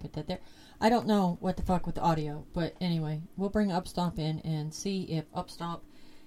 Put that there. I don't know what the fuck with the audio, but anyway, we'll bring Upstomp in and see if Upstomp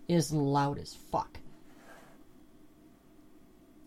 is loud as fuck.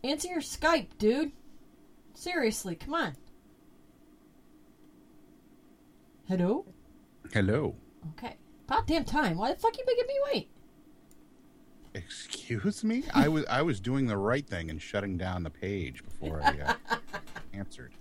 Answer your Skype, dude. Seriously, come on. Hello? Hello. Okay. About damn time. Why the fuck you making me wait? Excuse me? I was I was doing the right thing and shutting down the page before I uh, answered.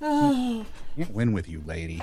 Oh. Can't win with you, lady.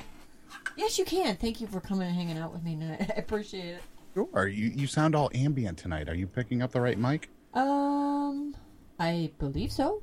Yes, you can. Thank you for coming and hanging out with me tonight. I appreciate it. Sure. You you sound all ambient tonight. Are you picking up the right mic? Um, I believe so.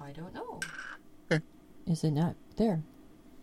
I don't know. Okay. Is it not there?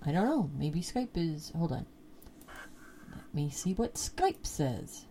I don't know. Maybe Skype is. Hold on. Let me see what Skype says.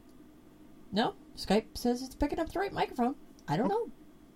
No, Skype says it's picking up the right microphone. I don't know.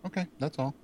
Okay, that's all.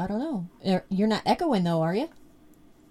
I don't know. You're not echoing though, are you?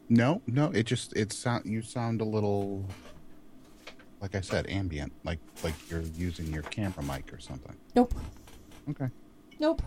No, no. It just it sound you sound a little like I said, ambient, like like you're using your camera mic or something. Nope. Okay. Nope.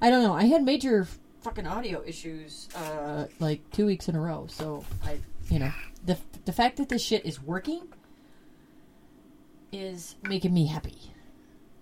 I don't know. I had major fucking audio issues uh like 2 weeks in a row. So I, you know, the the fact that this shit is working is making me happy.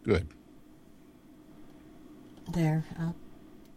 Good. There. I'll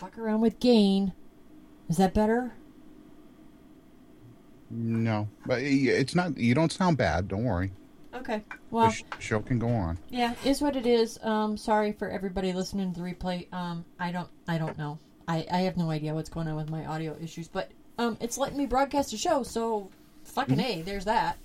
fuck around with gain. Is that better? No, but it's not. You don't sound bad. Don't worry. Okay. The Well, sh- show can go on. yeah, is what it is. Um sorry for everybody listening to the replay. Um I don't I don't know. I I have no idea what's going on with my audio issues, but um it's letting me broadcast a show, so fucking A, there's that.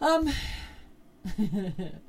Um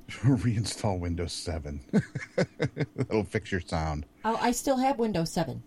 Reinstall Windows 7. That'll fix your sound. Oh, I still have Windows 7.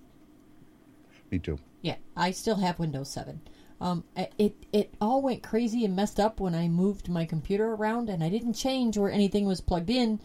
Me too. Yeah, I still have Windows 7. Um, it it all went crazy and messed up when I moved my computer around, and I didn't change where anything was plugged in,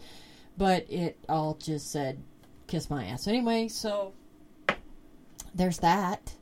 but it all just said "kiss my ass" anyway. So there's that.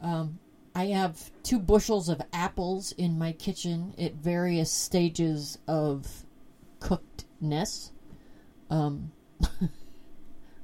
Um, I have two bushels of apples in my kitchen at various stages of cookedness. Um,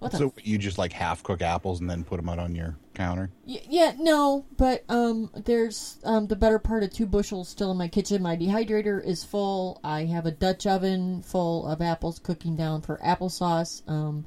what So you just like half cook apples and then put them out on your counter? Y- yeah, no, but um, there's um the better part of two bushels still in my kitchen. My dehydrator is full. I have a Dutch oven full of apples cooking down for applesauce. Um,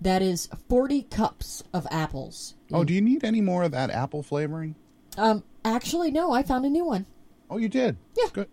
that is forty cups of apples. Oh, do you need any more of that apple flavoring? Um, actually, no, I found a new one. Oh, you did. Yeah. Good.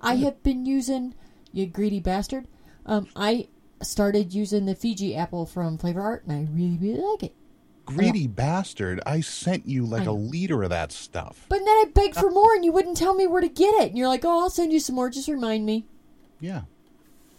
I have been using you greedy bastard. Um, I started using the Fiji apple from Flavor Art, and I really really like it. Greedy bastard. I sent you like a liter of that stuff. But then I begged for more, and you wouldn't tell me where to get it. And you're like, "Oh, I'll send you some more. Just remind me." Yeah.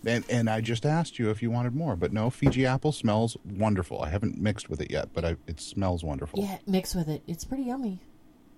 And and I just asked you if you wanted more, but no, Fiji apple smells wonderful. I haven't mixed with it yet, but I, it smells wonderful. Yeah, mix with it. It's pretty yummy.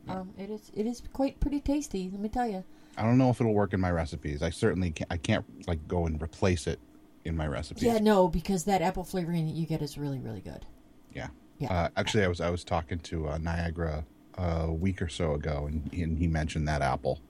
Um, it is. It is quite pretty tasty. Let me tell you. I don't know if it'll work in my recipes. I certainly can't, I can't like go and replace it in my recipes. Yeah, no, because that apple flavoring that you get is really, really good. Yeah. Yeah. Uh, actually, I was I was talking to uh, Niagara uh, a week or so ago, and, and he mentioned that apple.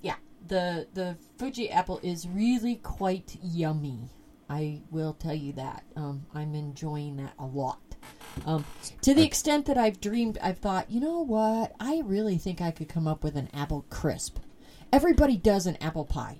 Yeah, the the Fuji apple is really quite yummy. I will tell you that. Um, I'm enjoying that a lot. Um, to the extent that I've dreamed, I've thought, you know what? I really think I could come up with an apple crisp. Everybody does an apple pie.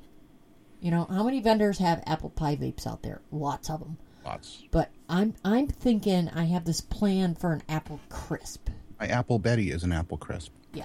You know, how many vendors have apple pie vapes out there? Lots of them. Lots. But I'm I'm thinking I have this plan for an apple crisp. My apple Betty is an apple crisp. Yeah,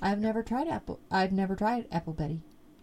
I've never tried apple. I've never tried apple Betty.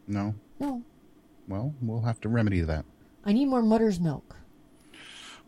No. No, Well, we'll have to remedy that. I need more Mutter's milk.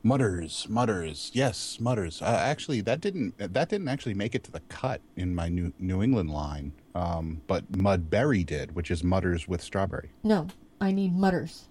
Mutters, mutters, yes, mutters. Uh, actually, that didn't that didn't actually make it to the cut in my New New England line. Um, but Mudberry did, which is mutters with strawberry. No, I need Mutters.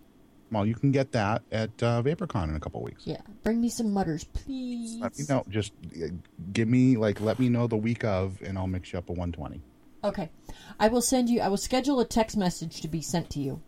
Well, you can get that at uh, VaporCon in a couple weeks. Yeah, bring me some mutters, please. Let me know. Just uh, give me like let me know the week of, and I'll mix you up a 120. Okay, I will send you. I will schedule a text message to be sent to you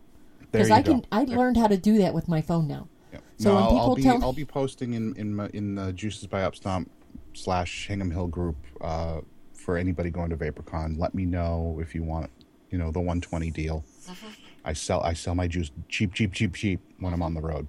because I go. can. I learned how to do that with my phone now. Yeah. So no, when I'll, people I'll be tell I'll be posting in in my, in the Juices by Upstomp slash Hingham Hill group uh, for anybody going to VaporCon. Let me know if you want, you know, the 120 deal. Mm-hmm. I sell I sell my juice cheap, cheap, cheap, cheap when I'm on the road.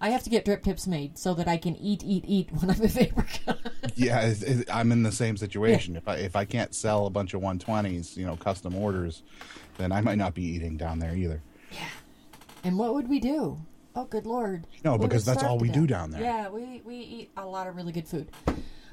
I have to get drip tips made so that I can eat, eat, eat when I'm at VaporCon. Yeah, it, it, I'm in the same situation. If I if I can't sell a bunch of 120s, you know, custom orders, then I might not be eating down there either. Yeah. And what would we do? Oh, good lord! No, We because that's all we do down there. Yeah, we we eat a lot of really good food.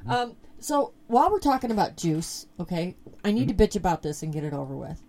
Um, so while we're talking about juice, okay, I need to Mm-hmm. bitch about this and get it over with.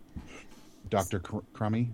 Dr. Cr- Crummy.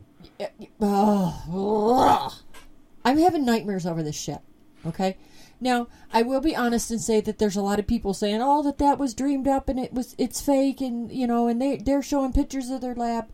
I'm having nightmares over this shit. Okay. Now, I will be honest and say that there's a lot of people saying, "Oh, that that was dreamed up and it was it's fake," and you know, and they they're showing pictures of their lab.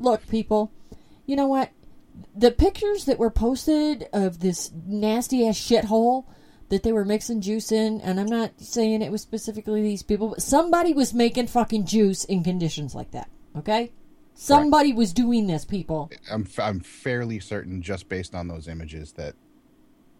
Look, people, you know what? The pictures that were posted of this nasty ass shithole that they were mixing juice in, and I'm not saying it was specifically these people, but somebody was making fucking juice in conditions like that. Okay. Somebody was doing this, people. I'm I'm fairly certain just based on those images that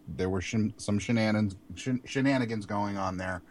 there were shen- some shenanigans shen- shenanigans going on there.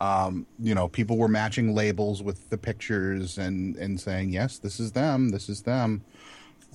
Um, you know, people were matching labels with the pictures and and saying, "Yes, this is them. This is them."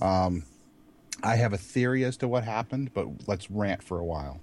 Um, I have a theory as to what happened, but let's rant for a while.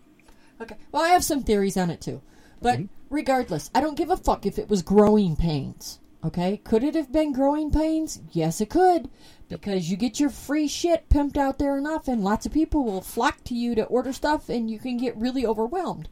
Okay. Well, I have some theories on it too. But regardless, I don't give a fuck if it was growing pains. Okay? Could it have been growing pains? Yes, it could. Because you get your free shit pimped out there enough, and lots of people will flock to you to order stuff, and you can get really overwhelmed.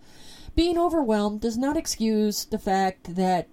Being overwhelmed does not excuse the fact that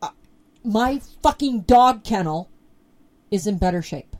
uh, my fucking dog kennel is in better shape.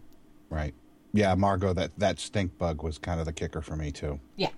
Right? Yeah, Margot, that that stink bug was kind of the kicker for me too. Yeah.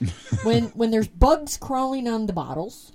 when when there's bugs crawling on the bottles,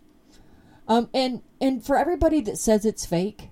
um, and and for everybody that says it's fake,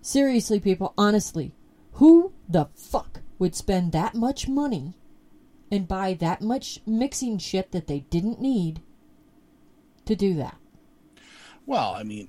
seriously, people, honestly, who the fuck would spend that much money and buy that much mixing shit that they didn't need to do that? Well, I mean,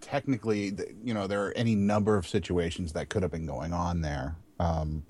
technically, you know, there are any number of situations that could have been going on there. Um,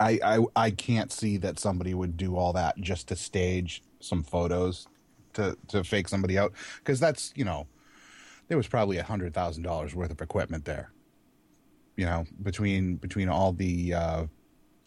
I, I I can't see that somebody would do all that just to stage some photos to to fake somebody out. Because that's you know there was probably a hundred thousand dollars worth of equipment there. You know, between between all the uh,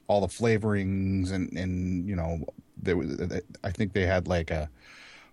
all the flavorings and and you know there was I think they had like a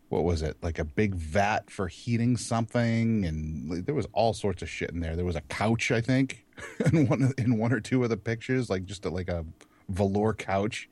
what was it? Like a big vat for heating something and there was all sorts of shit in there. There was a couch i think in one in one or two of the pictures like just a, like a velour couch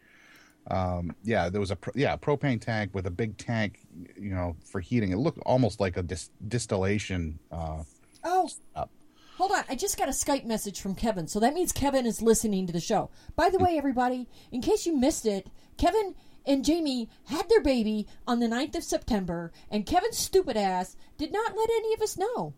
um yeah there was a pro- yeah propane tank with a big tank you know for heating it looked almost like a dis- distillation uh Oh, up. hold on. I just got a Skype message from Kevin. So that means Kevin is listening to the show. By the way, everybody, in case you missed it, Kevin and Jamie had their baby on the 9th of September, and Kevin's stupid ass did not let any of us know.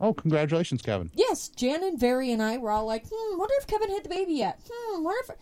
oh congratulations kevin Yes, Jan and Very and I were all like, hmm, wonder if Kevin had the baby yet. Hmm, wonder if.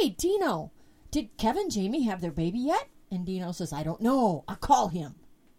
Hey, Dino, did Kevin and Jamie have their baby yet? And Dino says, I don't know. I'll call him.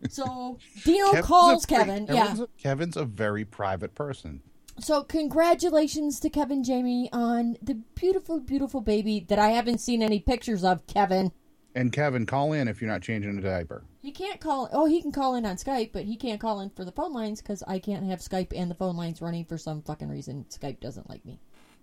so Dino Kevin's calls pretty- Kevin. Yeah. Kevin's a, kevin's a very private person So congratulations to Kevin Jamie on the beautiful, beautiful baby that I haven't seen any pictures of. Kevin, and kevin call in if you're not changing a diaper he can't call. Oh, he can call in on Skype, but he can't call in for the phone lines because I can't have Skype and the phone lines running for some fucking reason. Skype doesn't like me.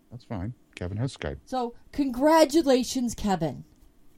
that's fine kevin has skype So congratulations, Kevin.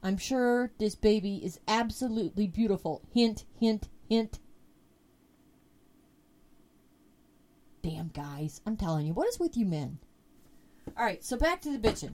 I'm sure this baby is absolutely beautiful. Hint, hint, hint. Damn, guys. I'm telling you, what is with you men? All right, so back to the bitching.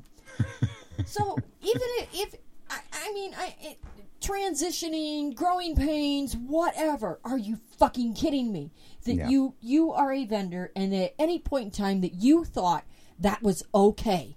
so even if, if I, I mean, I it, transitioning, growing pains, whatever. Are you fucking kidding me? That Yeah. you you are a vendor, and at any point in time that you thought that was okay.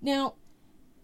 Now,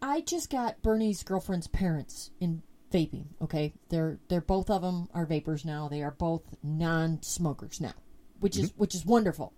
I just got Bernie's girlfriend's parents in vaping. Okay, they're they're both of them are vapors now. They are both non-smokers now, which is which is wonderful.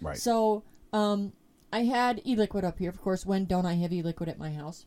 right So, um, I had e-liquid up here. Of course, when don't I have e-liquid at my house?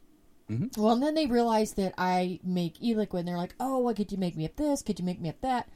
Mhm. Well, and then they realized that I make e-liquid, and they're like, "Oh, well, could you make me up this? Could you make me up that?"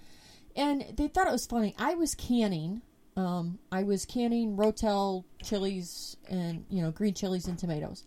And they thought it was funny. I was canning. Um, I was canning Rotel chilies and you know green chilies and tomatoes,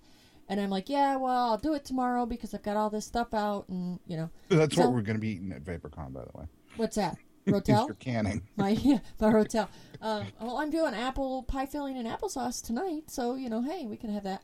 and I'm like, "Yeah, well, I'll do it tomorrow because I've got all this stuff out, and you know, That's So- what we're going to be eating at VaporCon, by the way. what's that? Rotel." your canning. my yeah, my hotel. Um, well, I'm doing apple pie filling and applesauce tonight, so you know, hey, we can have that.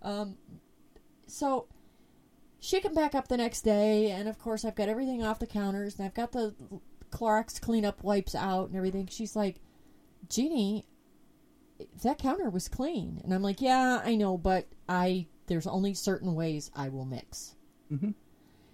Um, so she come back up the next day, and of course, I've got everything off the counters, and I've got the Clorox cleanup wipes out and everything. She's like, Jeannie, that counter was clean, and I'm like, yeah, I know, but I there's only certain ways I will mix. Mhm.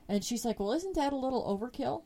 And she's like, well, isn't that a little overkill?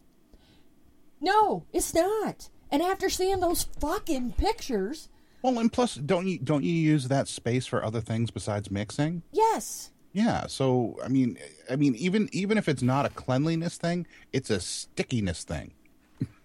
No, it's not. And after seeing those fucking pictures, Well, and plus, don't you don't you use that space for other things besides mixing? yes. Yeah. So, I mean, I mean, even even if it's not a cleanliness thing, it's a stickiness thing.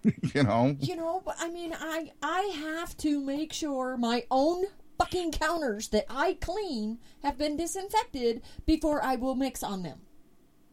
you know. You know, but I mean, I I have to make sure my own fucking counters that I clean have been disinfected before I will mix on them.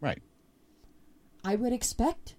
Right. I would expect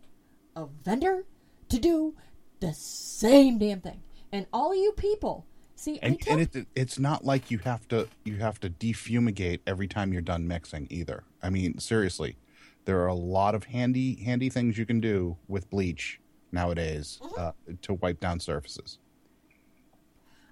a vendor to do the same damn thing. And all you people, see, I And tell and it, it's not like you have to you have to defumigate every time you're done mixing either. I mean, seriously, there are a lot of handy handy things you can do with bleach nowadays uh, to wipe down surfaces.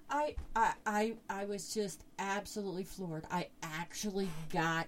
I, I I I was just absolutely floored. I actually got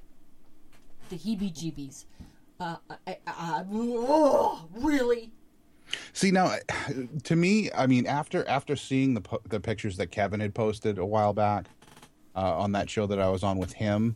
the heebie-jeebies. Uh, I, I, oh, really? See now, to me, I mean, after after seeing the po- the pictures that Kevin had posted a while back uh, on that show that I was on with him,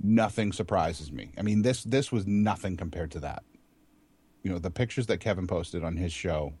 nothing surprises me. I mean this this was nothing compared to that. You know, the pictures that Kevin posted on his show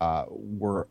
uh, were,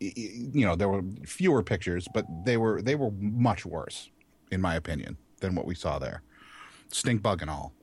you know, there were fewer pictures, but they were they were much worse, in my opinion, than what we saw there, stink bug and all.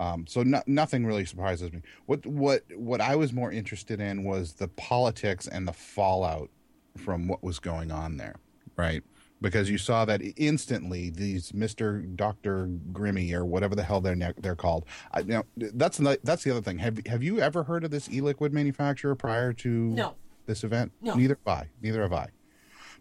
Um, so no, nothing really surprises me. What what what I was more interested in was the politics and the fallout from what was going on there, right? Because you saw that instantly these Mister Doctor Crimmy or whatever the hell they're ne- they're called. I, now that's the, that's the other thing. Have have you ever heard of this e-liquid manufacturer prior to No. this event? No. Neither have I. Neither have I.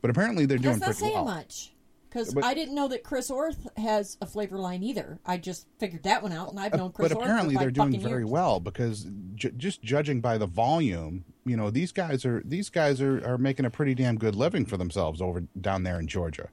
But apparently they're doing That's not pretty saying well. much. Because I didn't know that Chris Orth has a flavor line either. I just figured that one out, and I've known Chris Orth. but Orth apparently they're doing very years. well because ju- just judging by the volume, you know, these guys are these guys are, are making a pretty damn good living for themselves over down there in Georgia.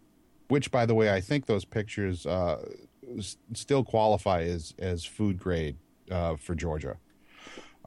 Which, by the way, I think those pictures uh, s- still qualify as as food grade uh, for Georgia.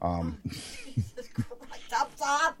Stop, stop.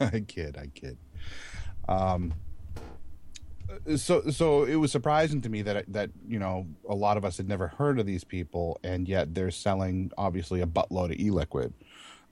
I kid, I kid. Um, so so it was surprising to me that that you know a lot of us had never heard of these people, and yet they're selling obviously a buttload of e-liquid.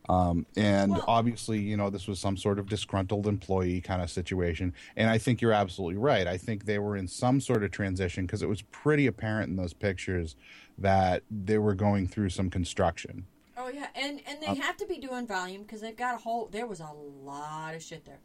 Um, and Well- obviously, you know, this was some sort of disgruntled employee kind of situation. And I think you're absolutely right. I think they were in some sort of transition because it was pretty apparent in those pictures that they were going through some construction. Oh yeah, and and Um, they have to be doing volume because they've got a whole. There was a lot of shit there.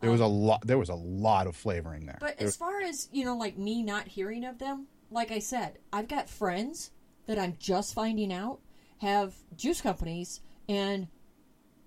There was a lot. There was a lot of flavoring there. But There- as far as you know, like me not hearing of them, like I said, I've got friends that I'm just finding out have juice companies, and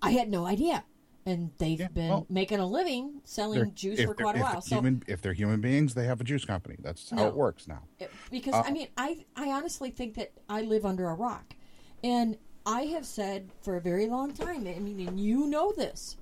I had no idea. And they've Yeah, been well, making a living selling juice if for they're- quite a while. So human, if they're human beings, they have a juice company. That's how No. it works now. It- because Uh, I mean, I I honestly think that I live under a rock, and I have said for a very long time. I mean, and you know this.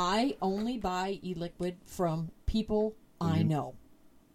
I only buy e-liquid from people I Mm-hmm. know.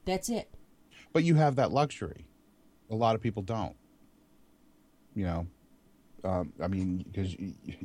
That's it. But you have that luxury. A lot of people don't. You know, um, I mean, because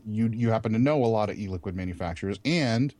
you you happen to know a lot of e-liquid manufacturers, and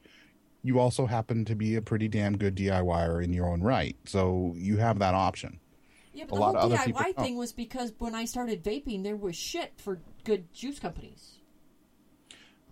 you also happen to be a pretty damn good DIYer in your own right. So you have that option. Yeah, but A the lot whole people DIY don't. thing was because when I started vaping, there was shit for good juice companies.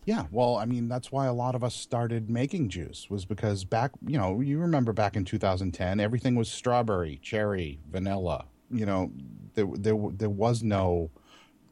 Yeah, well, I mean, that's why a lot of us started making juice was because back, you know, you remember back in 2010, everything was strawberry, cherry, vanilla. You know, there there there was no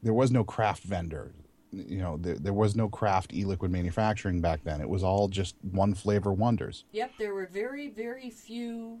there was no craft vendor. You know, there, there was no craft e-liquid manufacturing back then. It was all just one flavor wonders. Yep, there were very, very few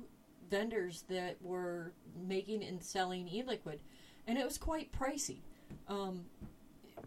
vendors that were making and selling e-liquid, and it was quite pricey. Um,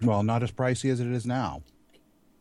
Well, not as pricey as it is now.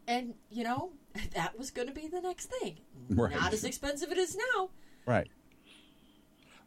And you know that was going to be the next thing. Right. Not as expensive as it is now. Right.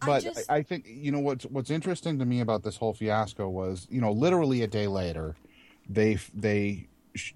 But I, just- I think you know what's what's interesting to me about this whole fiasco was you know literally a day later, they they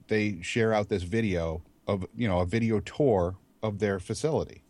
they share out this video of you know a video tour of their facility,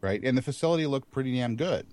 right? And the facility looked pretty damn good.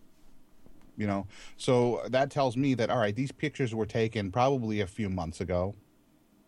You know, so that tells me that all right, these pictures were taken probably a few months ago,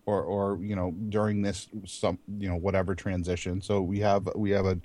or or you know during this some you know whatever transition. So we have we have a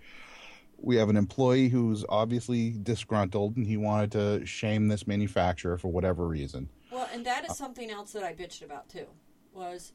we have an employee who's obviously disgruntled and he wanted to shame this manufacturer for whatever reason. Well, and that is uh, something else that I bitched about too. Was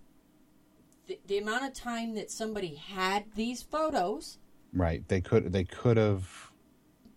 the, the amount of time that somebody had these photos. Right? They could they could have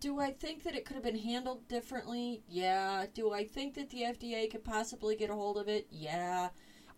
Do I think that it could have been handled differently? Yeah. Do I think that the FDA could possibly get a hold of it? Yeah.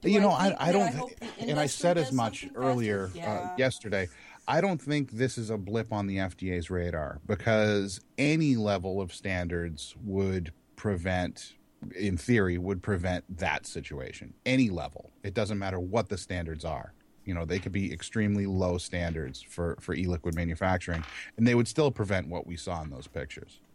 You know I, I don't think, and I said as much something faster? earlier uh, yesterday. I don't think this is a blip on the FDA's radar because any level of standards would prevent in theory would prevent that situation. Any level. It doesn't matter what the standards are. You know, they could be extremely low standards for for e-liquid manufacturing and they would still prevent what we saw in those pictures.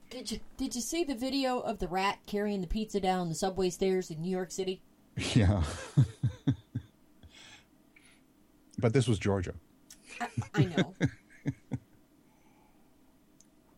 Did you did you see the video of the rat carrying the pizza down the subway stairs in New York City? Yeah. but this was Georgia. I, I know.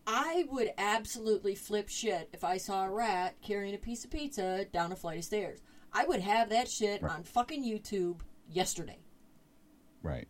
I would absolutely flip shit if I saw a rat carrying a piece of pizza down a flight of stairs. I would have that shit Right. on fucking YouTube yesterday. Right.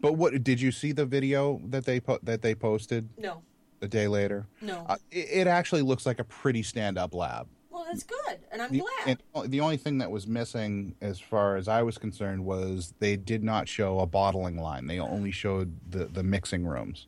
But what did you see the video that they po- that they posted No, a day later? no. Uh, it, it actually looks like a pretty stand-up lab. That's good, and I'm The, glad. and the only thing that was missing, as far as I was concerned, was they did not show a bottling line. They only showed the the mixing rooms,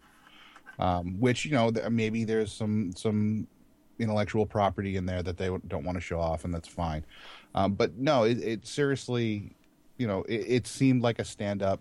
um, which you know maybe there's some some intellectual property in there that they don't want to show off, and that's fine. Um, but no, it, it seriously, you know, it, it seemed like a stand up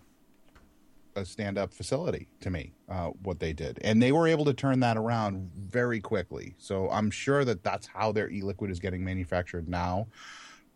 a stand up facility to me uh, what they did. And they were able to turn that around very quickly. So i'm sure that that's how their e-liquid is getting manufactured now.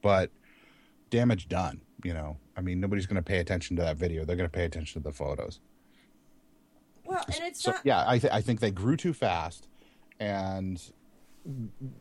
But damage done you know? I mean nobody's going to pay attention to that video. They're going to pay attention to the photos. Well, and it's so not. yeah I, th- I think they grew too fast and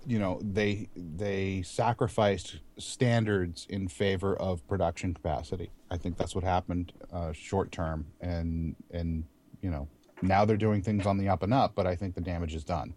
you know they they sacrificed standards in favor of production capacity i think that's what happened uh, short term and and you know now they're doing things on the up and up but i think the damage is done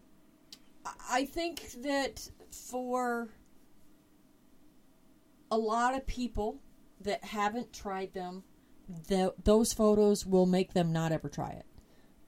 I think that for a lot of people that haven't tried them, th- those photos will make them not ever try it.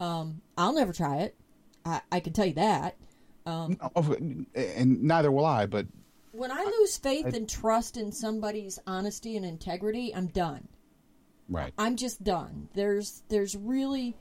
Um, I'll never try it. I, I can tell you that. Um, and neither will i but when I lose faith I- and trust in somebody's honesty and integrity, I'm done. right I'm just done. There's there's really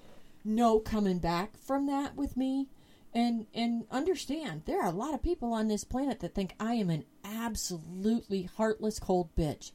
no coming back from that with me. And and understand there are a lot of people on this planet that think I am an absolutely heartless cold bitch.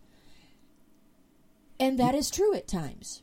And that is true at times.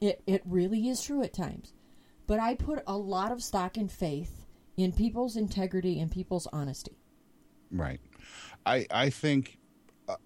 It it really is true at times. But I put a lot of stock in faith in people's integrity and people's honesty. Right. I I think uh,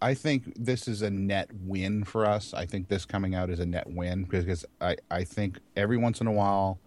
I think this is a net win for us. I think this coming out is a net win because I I think every once in a while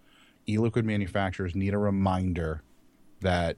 e-liquid manufacturers need a reminder that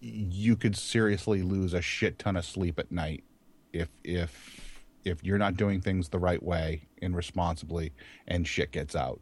you could seriously lose a shit ton of sleep at night if if if you're not doing things the right way and responsibly and shit gets out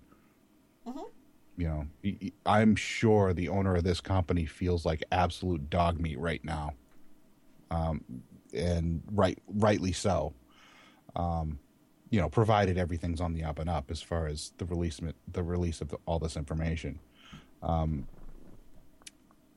you know I'm sure the owner of this company feels like absolute dog meat right now. Um, and right rightly so. Um, you know provided everything's on the up and up as far as the release the release of the, all this information. Um,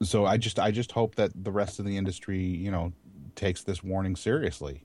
so i just i just hope that the rest of the industry you know takes this warning seriously.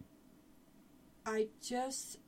I just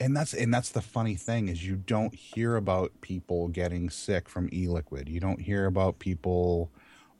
and that's and that's the funny thing is you don't hear about people getting sick from e-liquid you don't hear about people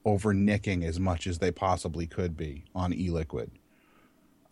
over nicking as much as they possibly could be on e-liquid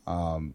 um,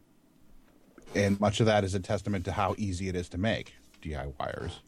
and much of that is a testament to how easy it is to make DIYers.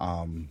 Um,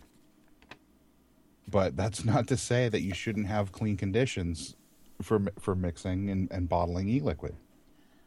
but that's not to say that you shouldn't have clean conditions for for mixing and, and bottling e-liquid.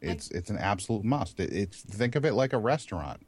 It's it's an absolute must. It, it's think of it like a restaurant.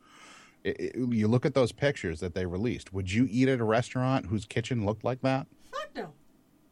It, it- you look at those pictures that they released. Would you eat at a restaurant whose kitchen looked like that? Fuck no.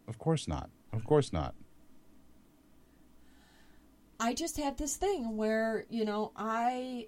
Of course not. Of course not. I just have this thing where, you know, I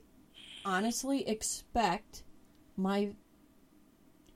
honestly expect my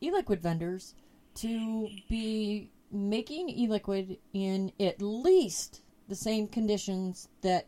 e liquid vendors to be making e liquid in at least the same conditions that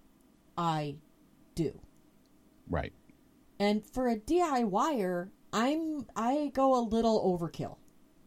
I do. Right. And for a DIYer, I'm I go a little overkill.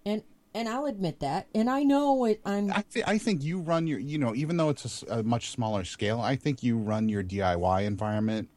And and I'll admit that. And I know it I'm I, th- I think you run your, you know, even though it's a much smaller scale, I think you run your DIY environment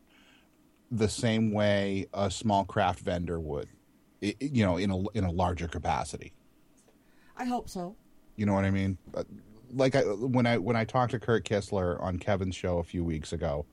the same way a small craft vendor would, I you know, in a in a larger capacity. I hope so. You know what I mean? Like I, when I when I talked to Kurt Kistler on Kevin's show a few weeks ago,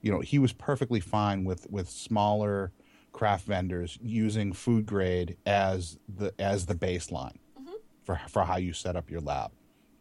you know, he was perfectly fine with with smaller craft vendors using food grade as the as the baseline mm-hmm. for for how you set up your lab.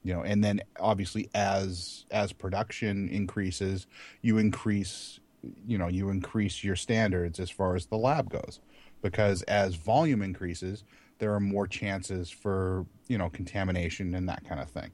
You know, and then obviously as as production increases, you increase you know, you increase your standards as far as the lab goes. Because as volume increases, there are more chances for, you know, contamination and that kind of thing.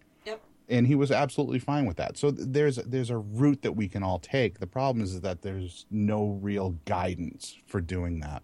And he was absolutely fine with that. So there's there's a route that we can all take. The problem is that there's no real guidance for doing that.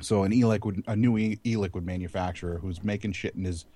So an e-liquid, a new e-liquid manufacturer who's making shit in his,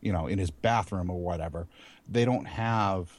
you know, in his bathroom or whatever, they don't have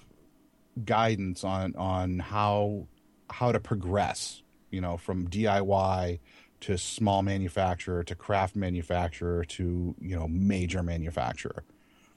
guidance on on how how to progress. You know, from DIY to small manufacturer to craft manufacturer to you know major manufacturer.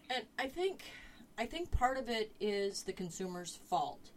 And I think I think part of it is the consumer's fault.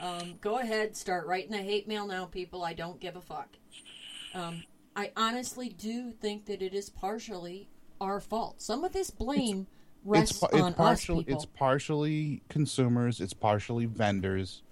Um, go ahead, start writing a hate mail now, people. I don't give a fuck. Um, I honestly do think that it is partially our fault. Some of this blame rests it's, pa- on it's partially us people. it's partially consumers it's partially vendors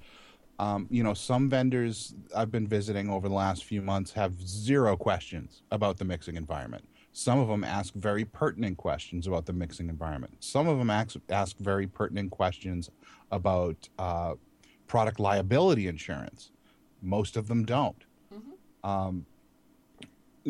um, you know some vendors i've been visiting over the last few months have zero questions about the mixing environment some of them ask very pertinent questions about the mixing environment. Some of them ask, ask very pertinent questions about uh, product liability insurance. Most of them don't. Um,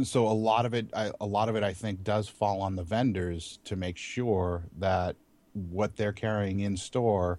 so a lot of it I, a lot of it i think does fall on the vendors to make sure that what they're carrying in store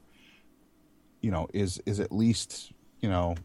you know is is at least you know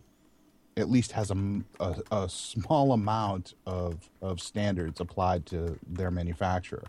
at least has a a small amount of of standards applied to their manufacturer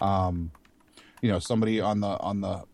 um you know somebody on the on the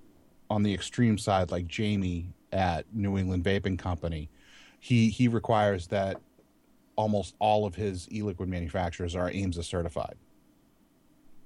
on the extreme side like Jamie at New England Vaping Company he he requires that almost all of his e-liquid manufacturers are AEMSA certified.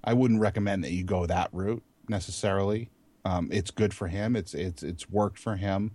I wouldn't recommend that you go that route necessarily. Um, it's good for him. It's it's it's worked for him,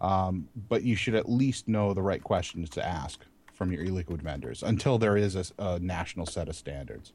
um, but you should at least know the right questions to ask from your e-liquid vendors until there is a, a national set of standards.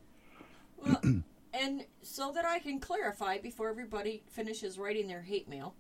Well, and so that I can clarify before everybody finishes writing their hate mail,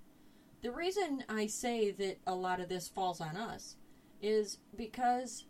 the reason I say that a lot of this falls on us is because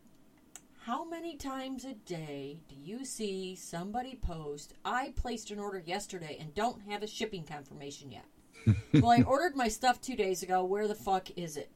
how many times a day do you see somebody post, I placed an order yesterday and don't have a shipping confirmation yet? well, I ordered my stuff two days ago. Where the fuck is it?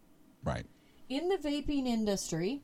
Right. in the vaping industry,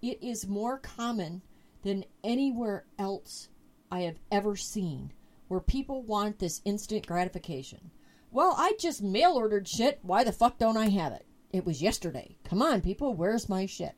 it is more common than anywhere else I have ever seen where people want this instant gratification. Well, I just mail ordered shit. Why the fuck don't I have it? It was yesterday. Come on, people. Where's my shit?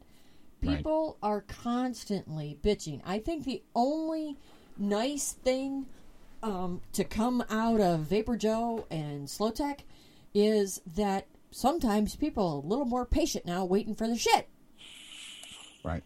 Right. People are constantly bitching. I think the only nice thing um, to come out of Vapor Joe and Slow Tech is that sometimes people are a little more patient now waiting for the shit. Right.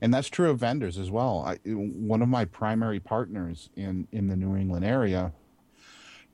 And that's true of vendors as well. I, one of my primary partners in, in the New England area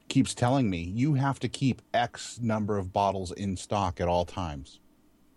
keeps telling me you have to keep X number of bottles in stock at all times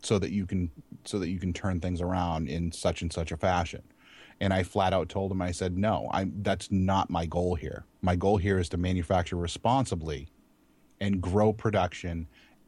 so that you can so that you can turn things around in such and such a fashion. And I flat out told him I said no, I that's not my goal here. My goal here is to manufacture responsibly and grow production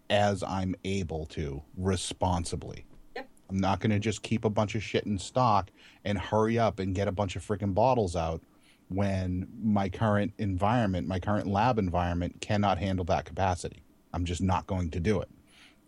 as I'm able to responsibly. Yep. I'm not going to just keep a bunch of shit in stock and hurry up and get a bunch of freaking bottles out when my current environment, my current lab environment cannot handle that capacity. I'm just not going to do it.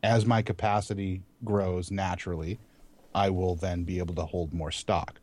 As my capacity grows naturally, I will then be able to hold more stock.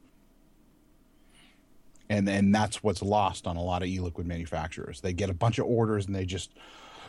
And and that's what's lost on a lot of e-liquid manufacturers. They get a bunch of orders and they just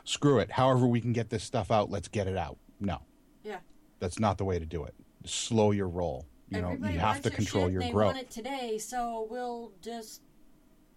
screw it. However we can get this stuff out, let's get it out. No. Yeah. That's not the way to do it. Slow your roll. You know, Everybody you have to your control shit, your they growth. want it today, so we'll just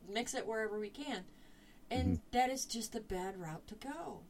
mix it wherever we can, and Mm-hmm. that is just a bad route to go.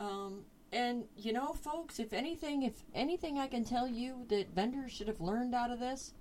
Um, and you know, folks, if anything, if anything, I can tell you that vendors should have learned out of this.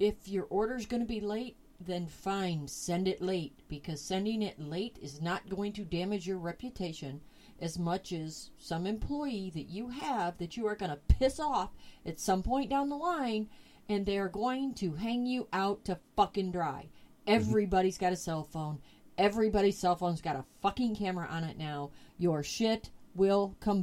If your order's going to be late, then fine, send it late because sending it late is not going to damage your reputation as much as some employee that you have that you are going to piss off at some point down the line and they are going to hang you out to fucking dry. Mm-hmm. Everybody's got a cell phone. Everybody's cell phone's got a fucking camera on it now. Your shit will come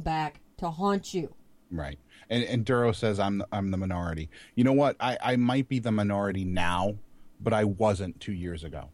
back to haunt you. Right. And and Duro says I'm I'm the minority. You know what? I, I might be the minority now, but I wasn't two years ago.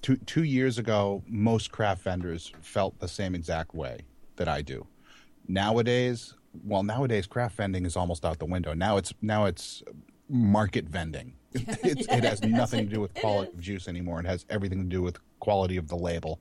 Two two years ago, most craft vendors felt the same exact way that I do. Nowadays, well, nowadays craft vending is almost out the window. Now it's now it's market vending. It's, it has nothing to do with quality of juice anymore. It has everything to do with quality of the label,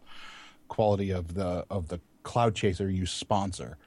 quality of the of the cloud chaser you sponsor.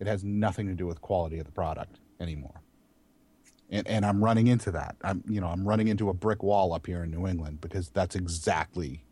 It has nothing to do with quality of the product anymore. And and I'm running into that. I'm you know, I'm running into a brick wall up here in New England because that's exactly,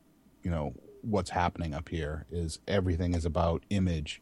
you know, what's happening up here is everything is about image.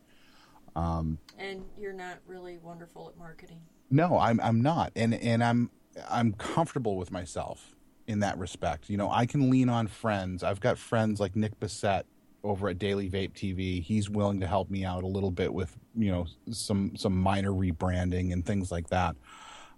Um, and you're not really wonderful at marketing. No, I'm I'm not. And and I'm I'm comfortable with myself in that respect. You know, I can lean on friends. I've got friends like Nick Bissett over at Daily Vape TV. He's willing to help me out a little bit with, you know, some some minor rebranding and things like that.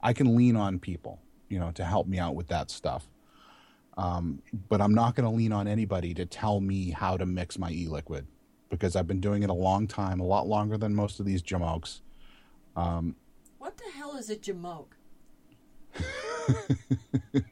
I can lean on people, you know, to help me out with that stuff. Um, but I'm not going to lean on anybody to tell me how to mix my e-liquid because I've been doing it a long time, a lot longer than most of these jamokes. What the hell is a jamoke?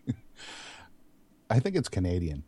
I think it's Canadian.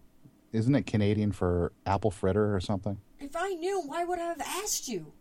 Isn't it Canadian for apple fritter or something? If I knew, why would I have asked you?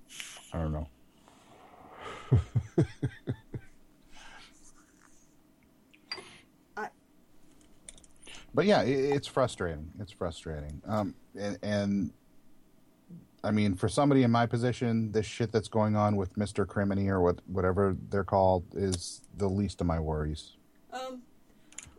I don't know. I- but yeah, it, it's frustrating. It's frustrating. Um, and, and I mean, for somebody in my position, this shit that's going on with Mister Criminy or what whatever they're called is the least of my worries. Um,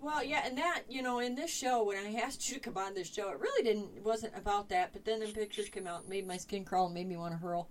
well, yeah, and that you know, in this show, when I asked you to come on this show, it really didn't it wasn't about that. But then the pictures came out, and made my skin crawl, and made me want to hurl.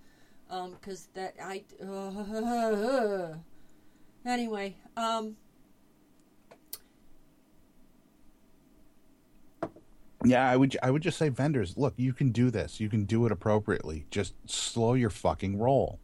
Um, because that I. Uh, anyway, um, Yeah, I would. I would just say, vendors, look, you can do this. You can do it appropriately. Just slow your fucking roll.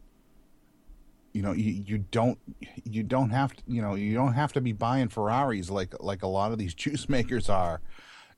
You know, you, you don't you don't have to. You know, you don't have to be buying Ferraris like like a lot of these juice makers are.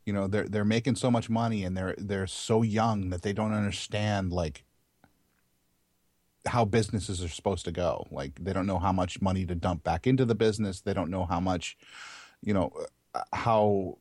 You know, they're they're making so much money and they're they're so young that they don't understand like how businesses are supposed to go. Like they don't know how much money to dump back into the business. They don't know how much, you know, uh, how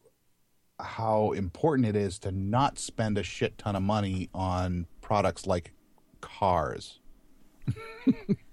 how important it is to not spend a shit ton of money on products like cars.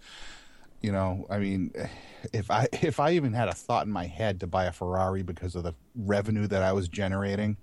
you know, I mean, if I if I even had a thought in my head to buy a Ferrari because of the revenue that I was generating,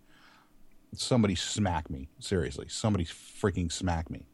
somebody smack me. Seriously, somebody freaking smack me.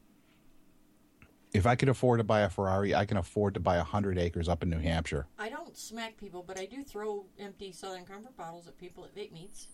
If I could afford to buy a Ferrari, I can afford to buy a hundred acres up in New Hampshire. I don't smack people, but I do throw empty Southern Comfort bottles at people at vape meets.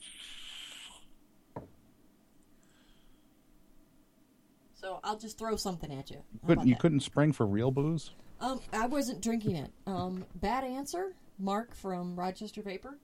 So I'll just throw something at you. How But you that? couldn't spring for real booze. Um, I wasn't drinking it. Um, bad answer. Mark from Rochester Paper.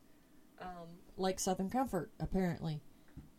um, like Southern Comfort apparently,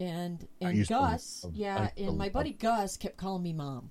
and and to- Gus, I yeah, to and my buddy Gus kept calling me mom,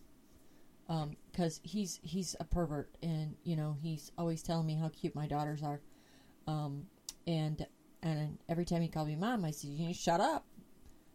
um, because he's he's a pervert, and you know he's always telling me how cute my daughters are, um, and and every time he called me mom, I said you need to shut up.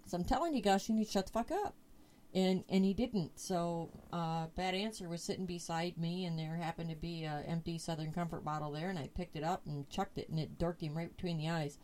So I'm telling you, Gus, you need to shut the fuck up. And and he didn't. So uh, Bad Answer was sitting beside me, and there happened to be a empty Southern Comfort bottle there, and I picked it up and chucked it, and it dorked him right between the eyes.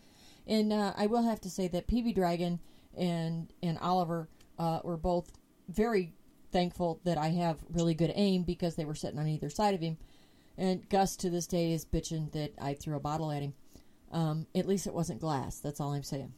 And uh, I will have to say that PB Dragon and and Oliver uh, were both very thankful that I have really good aim because they were sitting on either side of him. And Gus to this day is bitching that I threw a bottle at him. Um, at least it wasn't glass. That's all I'm saying.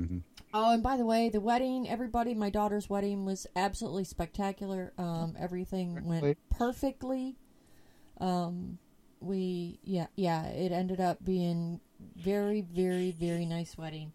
Mm-hmm. Oh, and by the way, the wedding, everybody, my daughter's wedding was absolutely spectacular. Um, everything went perfectly. Um, we, yeah, yeah, it ended up being very, very, very nice wedding.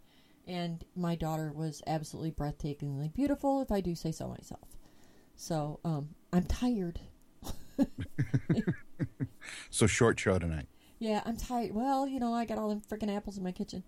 And my daughter was absolutely breathtakingly beautiful, if I do say so myself. So, um, I'm tired. so short show tonight. Yeah, I'm tired. Well, you know, I got all them freaking apples in my kitchen.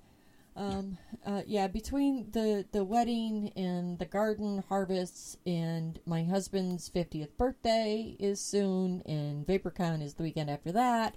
Um, uh, yeah, between the the wedding and the garden harvests and my husband's fiftieth birthday is soon, and VaporCon is the weekend after that.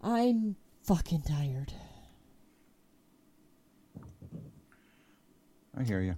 I'm fucking tired. I hear you.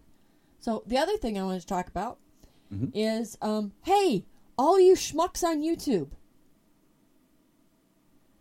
So the other thing I wanted to talk about Mhm. is, um, hey, all you schmucks on YouTube,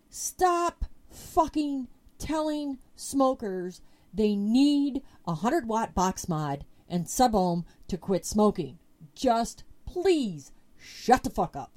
stop fucking telling smokers they need a hundred watt box mod and sub ohm to quit smoking. Just please shut the fuck up.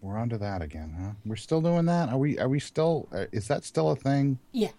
We're onto that again, huh? We're still doing that. Are we? Are we still? Uh, is that still a thing? Yeah,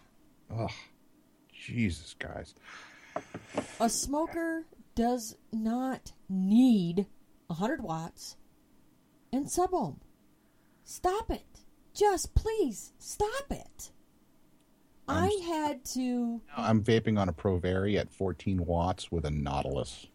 Ugh, Jesus, guys. a smoker does not need a hundred watts and sub ohm. Stop it. Just please stop it. I'm I had to. I'm vaping on a Provari at 14 watts with a Nautilus.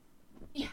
Yeah.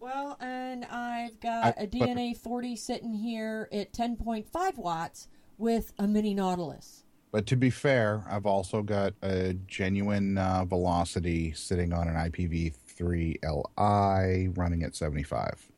Well, and I've got I- a DNA 40 sitting here at 10.5 watts with a mini Nautilus. But to be fair, I've also got a genuine uh, Velocity sitting on an IPv3 Li running at 75.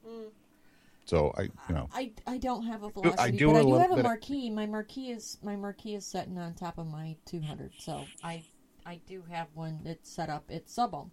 So I, you know, I, I don't have a velocity, do but I do have a marquee. My marquee is my marquee is sitting on top of my 200, so I I do have one that's set up at sub ohm.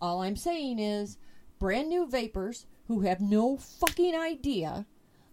All I'm saying is, brand new vapors who have no fucking idea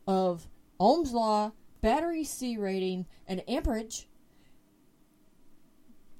of Ohm's law, battery C rating, and amperage.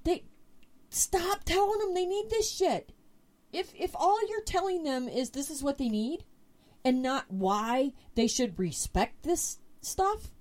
They stop telling them they need this shit. If if all you're telling them is this is what they need, and not why they should respect this stuff,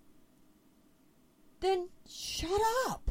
then shut up.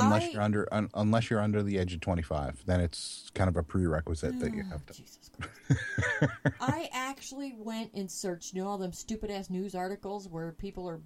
unless I- you're under un, unless you're under the age of 25, then it's kind of a prerequisite that you ah, have to. Jesus Christ. I actually went and searched, you know, all them stupid ass news articles where people are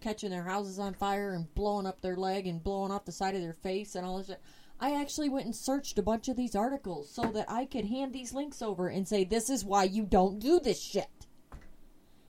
catching their houses on fire and blowing up their leg and blowing off the side of their face and all this shit. I actually went and searched a bunch of these articles so that I could hand these links over and say, this is why you don't do this shit.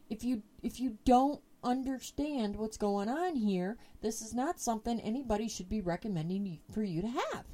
If you if you don't understand what's going on here, this is not something anybody should be recommending for you to have.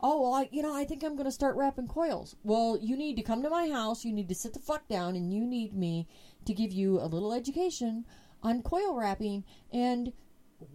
Oh, well, I, you know, I think I'm going to start wrapping coils. Well, you need to come to my house. You need to sit the fuck down, and you need me to give you a little education on coil wrapping and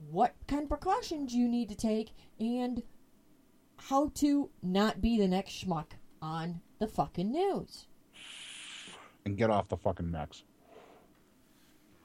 what kind of precautions you need to take and how to not be the next schmuck on the fucking news. And get off the fucking max.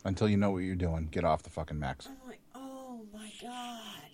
Until you know what you're doing, get off the fucking max. I'm like, oh my god.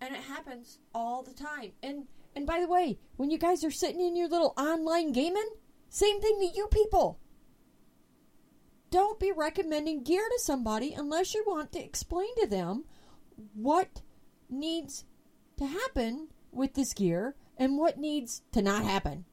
And it happens all the time. And and by the way, when you guys are sitting in your little online gaming, same thing to you people. Don't be recommending gear to somebody unless you want to explain to them what needs to happen with this gear and what needs to not happen.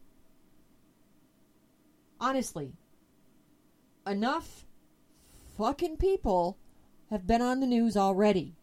Honestly, enough fucking people have been on the news already.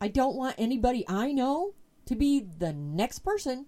I don't want anybody I know to be the next person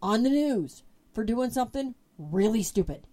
on the news for doing something really stupid.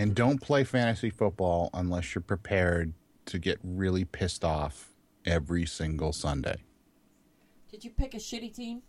And don't play fantasy football unless you're prepared to get really pissed off every single Sunday. Did you pick a shitty team?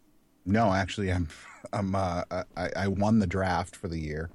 No, actually, I'm I'm uh, I, I won the draft for the year,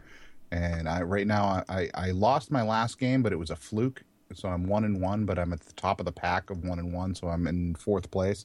and I right now I, I lost my last game, but it was a fluke. So I'm one and one, but I'm at the top of the pack of one and one, so I'm in fourth place.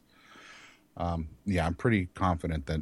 Um, yeah, I'm pretty confident that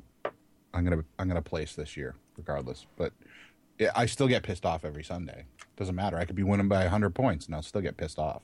I'm gonna I'm gonna place this year, regardless. But I still get pissed off every Sunday. Doesn't matter. I could be winning by hundred points, and I'll still get pissed off.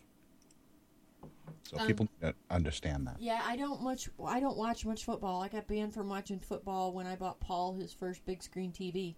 So Um, people need to understand that. Yeah, I don't much. I don't watch much football. I got banned from watching football when I bought Paul his first big screen TV,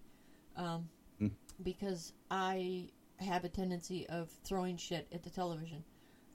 um, Hmm. because I have a tendency of throwing shit at the television,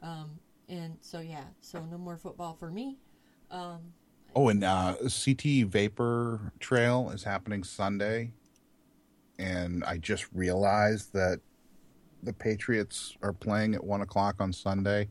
um, and so yeah, so no more football for me. Um, Oh, and uh, CT Vapor Trail is happening Sunday, and I just realized that the Patriots are playing at one o'clock on Sunday.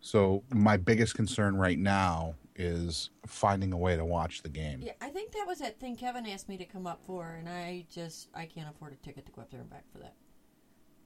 So my biggest concern right now is finding a way to watch the game. yeah, I think that was that thing Kevin asked me to come up for, and I just I can't afford a ticket to go up there and back for that.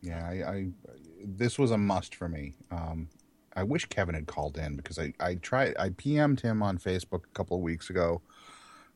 Yeah, I, I this was a must for me. Um, I wish Kevin had called in because I I tried I PM'd him on Facebook a couple of weeks ago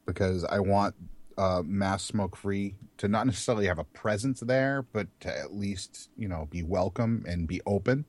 because I want uh, mass smoke free to not necessarily have a presence there, but to at least you know be welcome and be open.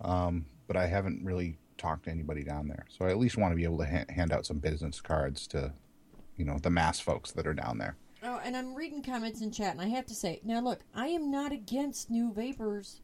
Um, but I haven't really talked to anybody down there, so I at least want to be able to ha- hand out some business cards to you know the mass folks that are down there. Oh, and I'm reading comments in chat, and I have to say, now look, I am not against new vapors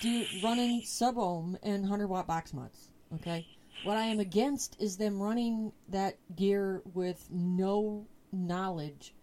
do, running sub ohm and 100 watt box mods. Okay, what I am against is them running that gear with no knowledge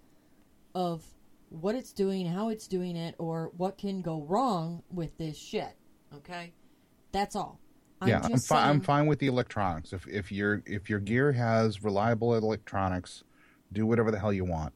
of what it's doing, how it's doing it, or what can go wrong with this shit. Okay, that's all. yeah, I'm, just fi- I'm fine with the electronics. If if your if your gear has reliable electronics, do whatever the hell you want.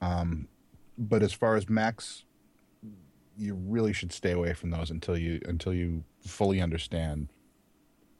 Um, but as far as mechs, you really should stay away from those until you until you fully understand,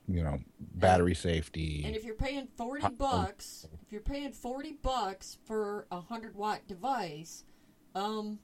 you know, battery safety. And if you're paying forty bucks, if you're paying forty bucks for a hundred watt device, um,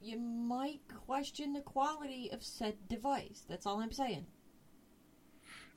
you might question the quality of said device. That's all I'm saying.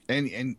and and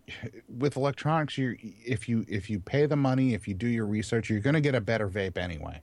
with electronics you if you if you pay the money if you do your research you're going to get a better vape anyway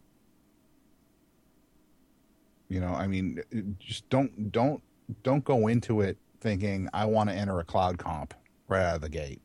you know i mean just don't don't don't go into it thinking i want to enter a cloud comp right out of the gate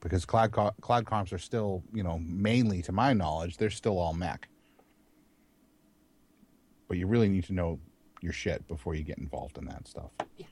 because cloud co- cloud comps are still you know mainly to my knowledge they're still all mech but you really need to know your shit before you get involved in that stuff Yeah.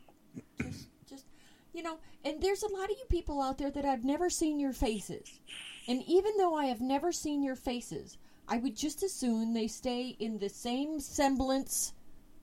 Just, just, you know, and there's a lot of you people out there that I've never seen your faces. And even though I have never seen your faces, I would just as soon they stay in the same semblance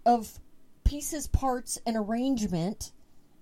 of pieces, parts, and arrangement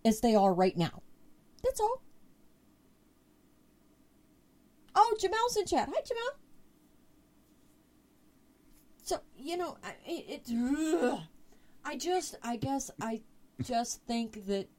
as they are right now. That's all. Oh, Jamel's in chat. Hi, Jamel. So, you know, it, it. I just, I guess, I just think that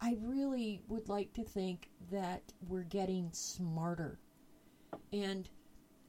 I really would like to think that we're getting smarter. And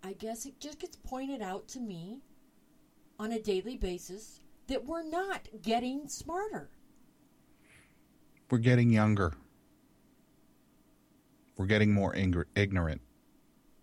I guess it just gets pointed out to me on a daily basis that we're not getting smarter. we're getting younger. We're getting more ingr- ignorant.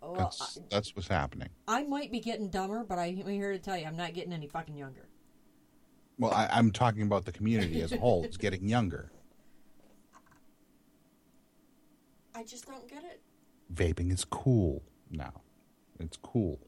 Oh, well, That's that's what's happening. I, I might be getting dumber, but I'm here to tell you, I'm not getting any fucking younger. Well, I, I'm talking about the community as a whole. It's getting younger. I just don't get it. Vaping is cool now. It's cool,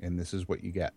and this is what you get.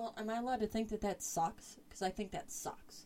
Well, am I allowed to think that that sucks? Because I think that sucks.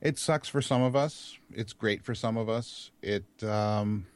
It sucks for some of us. It's great for some of us. It, um,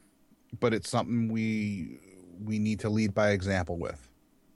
but it's something we we need to lead by example with,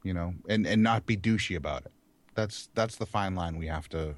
you know, and and not be douchey about it. That's that's the fine line we have to,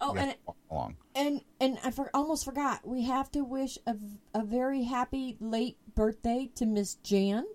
Oh, have and to along. And and I for, almost forgot. We have to wish a, a very happy late birthday to Miss Jan.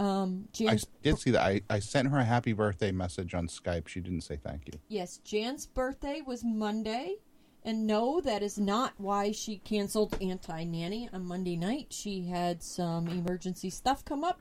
Um, I did see that. I, I sent her a happy birthday message on Skype. She didn't say thank you. yes, Jan's birthday was Monday, and no, that is not why she canceled Anti Nanny on Monday night. She had some emergency stuff come up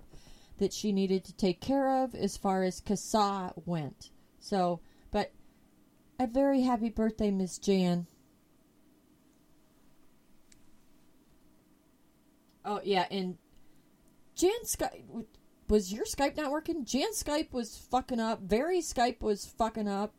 that she needed to take care of as far as CASAA went. So, but a very happy birthday, Miss Jan. Oh yeah, and Jan Skype was your Skype not working? Jan Skype was fucking up. Very Skype was fucking up.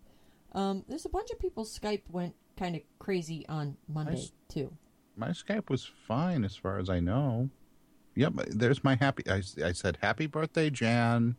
Um, there's a bunch of people's Skype went kind of crazy on Monday Nice. too. My Skype was fine as far as I know. Yep, there's my happy. I, I said happy birthday, Jan,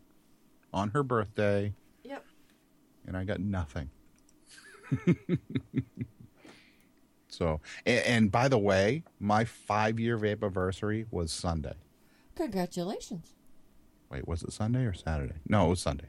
on her birthday, Yep. and I got nothing. so, and, and by the way, my five year vape anniversary was Sunday. Congratulations. Wait, was it Sunday or Saturday? No, it was Sunday.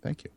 Thank you.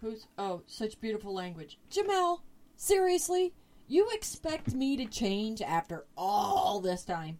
Who's oh, such beautiful language. Jamel, seriously? You expect me to change after all this time?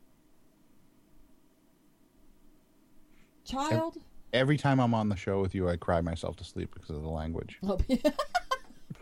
Child? Every time I'm on the show with you, I cry myself to sleep because of the language. Oh,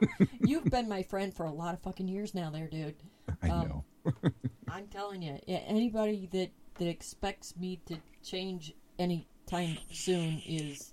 You've been my friend for a lot of fucking years now there, dude. I Um, know. I'm telling you, anybody that that expects me to change any time soon is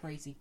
crazy.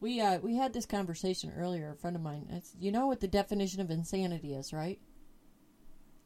We uh we had this conversation earlier. A friend of mine, it's, you know what the definition of insanity is, right?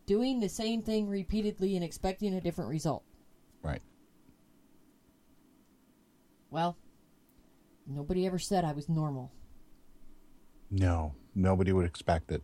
Doing the same thing repeatedly and expecting a different result. Right. Well, nobody ever said I was normal. No, nobody would expect it.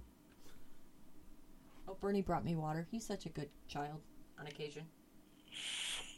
Oh, Bernie brought me water. He's such a good child on occasion.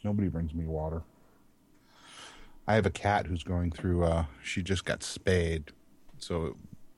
Nobody brings me water. I have a cat who's going through. Uh, she just got spayed, so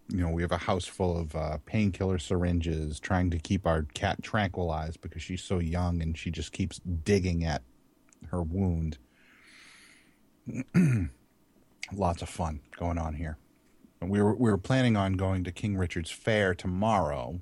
you know we have a house full of uh, painkiller syringes, trying to keep our cat tranquilized because she's so young and she just keeps digging at her wound. Lots of fun going on here. We were we were planning on going to King Richard's Faire tomorrow,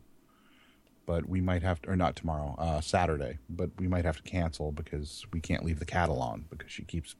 but we might have to, or not tomorrow, uh, Saturday, but we might have to cancel because we can't leave the cat alone because she keeps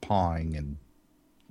pawing and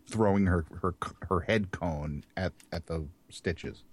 throwing her her her head cone at at the stitches.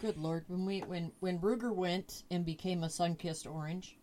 Good lord, when we when when Ruger went and became a sun-kissed orange,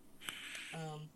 um,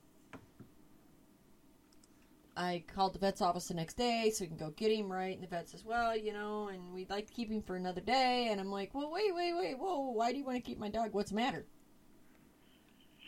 I called the vet's office the next day so we can go get him right. And the vet says, "Well, you know, and we'd like to keep him for another day." And I'm like, "Well, wait, wait, wait, whoa! Why do you want to keep my dog? What's the matter?"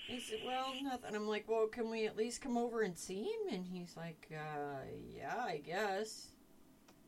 He said, "Well, nothing." I'm like, "Well, can we at least come over and see him?" And he's like, uh, "Yeah, I guess."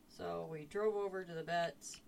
So we drove over to the vet's,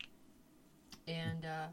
and uh,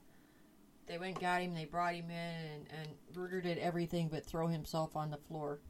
they went got him. They brought him in, and, and Ruger did everything but throw himself on the floor,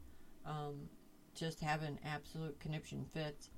um, just having absolute conniption fits.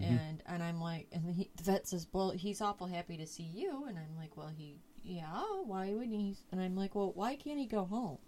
Mm-hmm. And and I'm like, and he, the vet says, well, he's awful happy to see you, and I'm like, well, he, yeah, why wouldn't he? And I'm like, well, why can't he go home?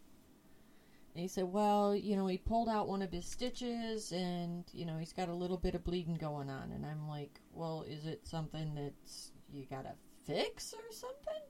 And he said, well, you know, he pulled out one of his stitches, and you know, he's got a little bit of bleeding going on. And I'm like, well, is it something that's you gotta fix or something?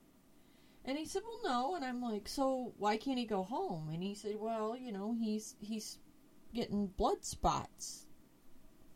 And he said, "Well, no." And I'm like, "So why can't he go home?" And he said, "Well, you know, he's he's getting blood spots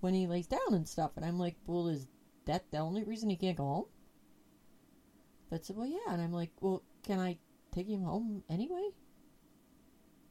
when he lays down and stuff." And I'm like, "Well, is that the only reason he can't go home?" But said, "Well, yeah." And I'm like, "Well, can I take him home anyway?"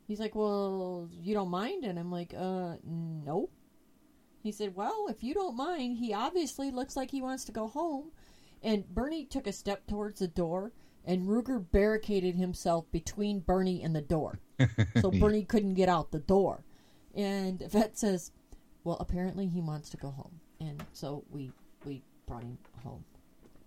He's like, "Well, you don't mind?" And I'm like, "Uh, no." He said, "Well, if you don't mind, he obviously looks like he wants to go home." And Bernie took a step towards the door, and Ruger barricaded himself between Bernie and the door. so Bernie couldn't get out the door. And Vet says, Well, apparently he wants to go home. And so we we brought him home.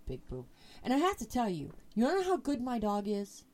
Big boo. And I have to tell you, you know how good my dog is?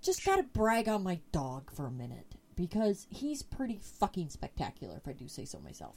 Just gotta brag on my dog for a minute. Because he's pretty fucking spectacular, if I do say so myself.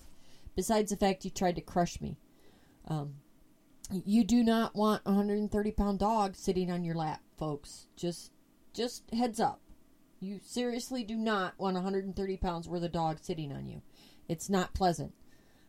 Besides the fact he tried to crush me. Um, you do not want a 130 pound dog sitting on your lap, folks. Just, just heads up. You seriously do not want 130 pounds worth of dog sitting on you. It's not pleasant.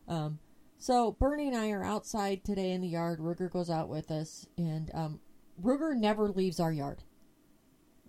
Um, so Bernie and I are outside today in the yard. Ruger goes out with us, and um, Ruger never leaves our yard.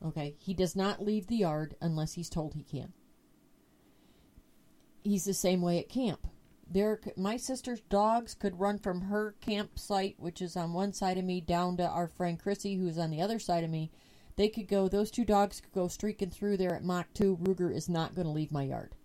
Okay, he does not leave the yard unless he's told he can. He's the same way at camp there my sister's dogs could run from her campsite which is on one side of me down to our friend chrissy who's on the other side of me they could go those two dogs could go streaking through there at mach 2 ruger is not going to leave my yard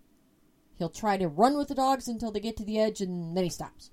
He'll try to run with the dogs until they get to the edge and then he stops.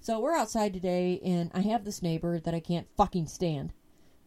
So we're outside today, and I have this neighbor that I can't fucking stand.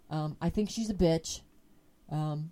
Um, I think she's a bitch. Um,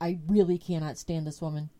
I really cannot stand this woman.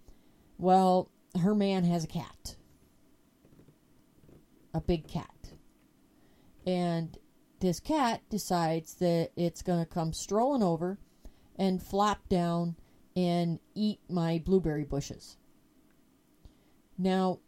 Well, her man has a cat, a big cat. And this cat decides that it's going to come strolling over and flop down and eat my blueberry bushes. Now,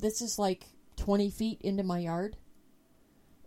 this is like 20 feet into my yard.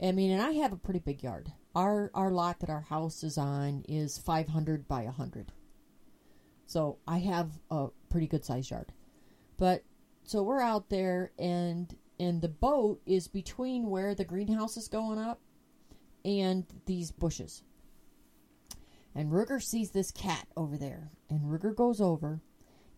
I mean, and I have a pretty big yard. Our our lot that our house is on is 500 by 100. So I have a pretty good sized yard. But so we're out there and and the boat is between where the greenhouse is going up and these bushes. And Ruger sees this cat over there. And Ruger goes over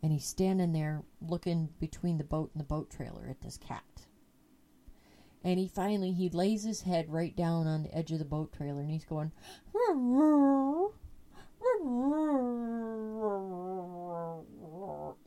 and he's standing there looking between the boat and the boat trailer at this cat. And he finally he lays his head right down on the edge of the boat trailer and he's going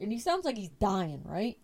and he sounds like he's dying, right?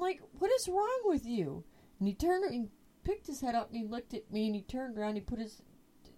I'm like, what is wrong with you? And he turned and he picked his head up and he looked at me and he turned around. He put his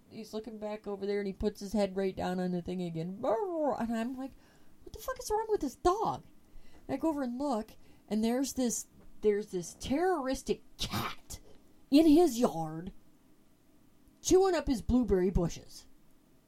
he's looking back over there and he puts his head right down on the thing again. And I'm like, what the fuck is wrong with this dog? And I go over and look, and there's this there's this terroristic cat in his yard chewing up his blueberry bushes.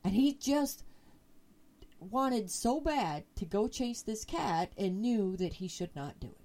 And he just wanted so bad to go chase this cat and knew that he should not do it.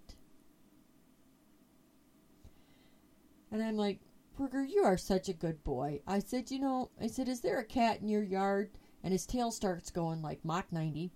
And I'm like, Ruger, you are such a good boy. I said, you know, I said, is there a cat in your yard? And his tail starts going like Mach 90.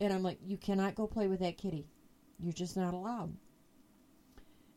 And I'm like, you cannot go play with that kitty. You're just not allowed.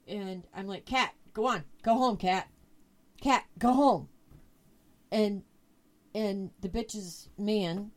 And I'm like, cat, go on, go home, cat. Cat, go home. And and the bitch's man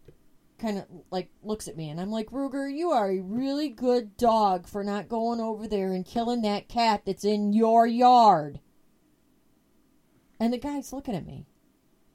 kind of like looks at me and I'm like, Ruger, you are a really good dog for not going over there and killing that cat that's in your yard. And the guy's looking at me.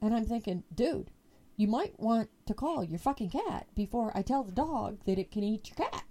And I'm thinking, dude, you might want to call your fucking cat before I tell the dog that it can eat your cat.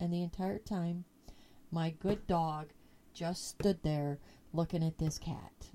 And the entire time, my good dog just stood there looking at this cat.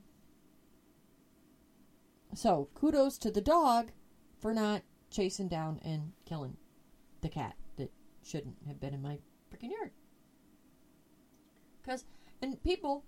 So, kudos to the dog for not chasing down and killing the cat that shouldn't have been in my freaking yard. Because, and people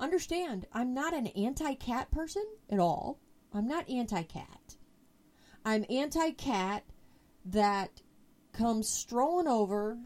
understand, I'm not an anti cat person at all. I'm not anti cat. I'm anti cat that comes strolling over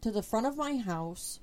to the front of my house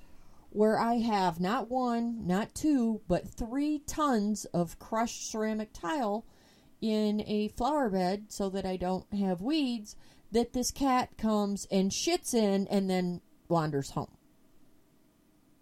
where I have not one, not two, but three tons of crushed ceramic tile in a flower bed so that I don't have weeds that this cat comes and shits in and then wanders home.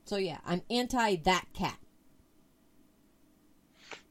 So yeah, I'm anti that cat.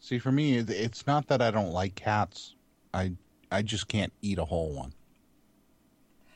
See, for me, it's not that I don't like cats. I I just can't eat a whole one.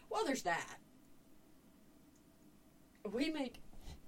Well, there's that. We make,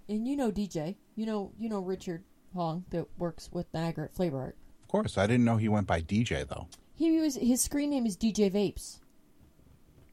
and you know DJ, you know you know Richard Hong that works with Niagara at Flavor Art. Of course, I didn't know he went by DJ though. He was his screen name is DJ Vapes.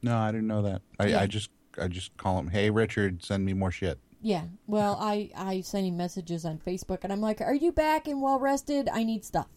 No, I didn't know that. I, Yeah. I just I just call him, "Hey Richard, send me more shit." Yeah. Well, I I send him messages on Facebook, and I'm like, "Are you back and well rested? I need stuff."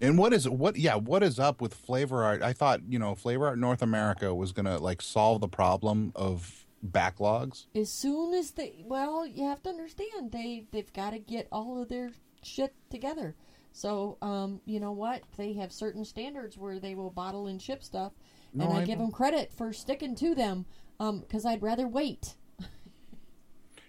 And what is what? Yeah, what is up with Flavor Art? I thought you know Flavor Art North America was gonna like solve the problem of backlogs. As soon as they, well, you have to understand they they've got to get all of their shit together. So, um, you know what? They have certain standards where they will bottle and ship stuff, No, and I, I give them credit for sticking to them. Um, because I'd rather wait.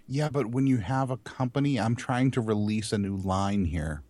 Yeah, but when you have a company, I'm trying to release a new line here.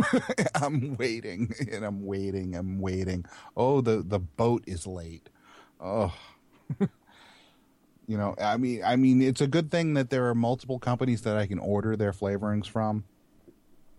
I'm waiting and I'm waiting. I'm waiting. Oh, the the boat is late. Oh. you know, I mean I mean it's a good thing that there are multiple companies that I can order their flavorings from.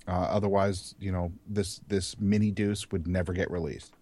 Uh, otherwise, you know, this this mini deuce would never get released.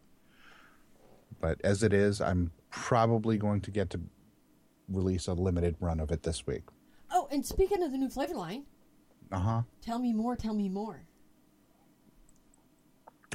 But as it is, I'm probably going to get to release a limited run of it this week. And speaking of the new flavor line, Uh huh. tell me more. Tell me more.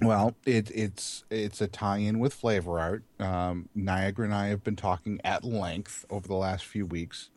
Well, it, it's it's a tie-in with Flavor Art. Um, Niagara and I have been talking at length over the last few weeks.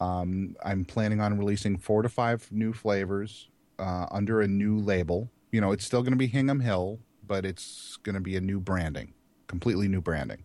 Um, I'm planning on releasing four to five new flavors uh, under a new label. You know, it's still going to be Hingham Hill, but it's going to be a new branding, completely new branding.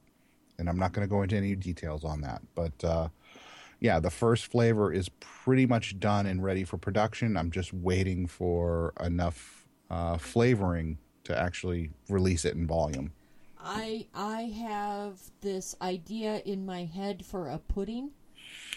And I'm not going to go into any details on that. But uh, yeah, the first flavor is pretty much done and ready for production. I'm just waiting for enough uh, flavoring to actually release it in volume. I I have this idea in my head for a pudding,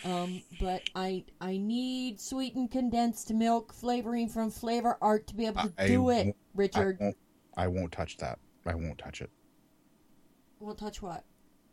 um, but I I need sweetened condensed milk flavoring from Flavor Art to be able to I do it, Richard. I won't, I won't touch that. I won't touch it. Won't touch what?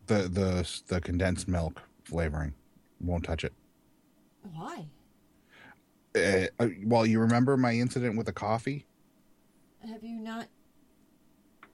The the the condensed milk flavoring. Won't touch it. Why? Uh, uh, well, you remember my incident with the coffee? Have you not?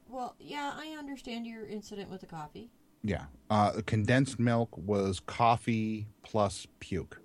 Well, yeah, I understand your incident with the coffee. Yeah. Uh, condensed milk was coffee plus puke.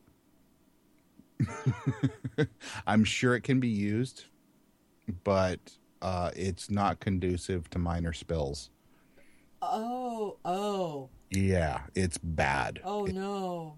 I'm sure it can be used, but uh, it's not conducive to minor spills. Oh, oh, Yeah, it's bad. oh no.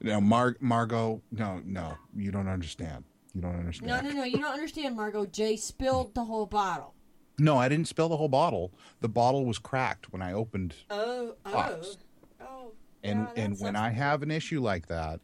No, Mar- Margot, no, no, you don't understand. You don't understand. No, no, no, you don't understand, Margot. Jay spilled the whole bottle. No, I didn't spill the whole bottle. The bottle was cracked when I opened, Oh, oh, Box. oh. and Yeah, and when. I have an issue like that,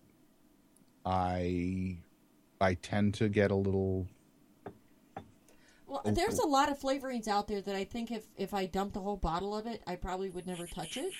I I tend to get a little. Well, there's a lot of flavorings out there that I think if if I dumped a whole bottle of it, I probably would never touch it.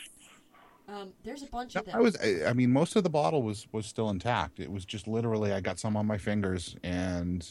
Um, there's a bunch No, of them. I was. I, I mean, most of the bottle was was still intact. It was just literally I got some on my fingers and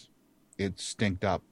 it stinked up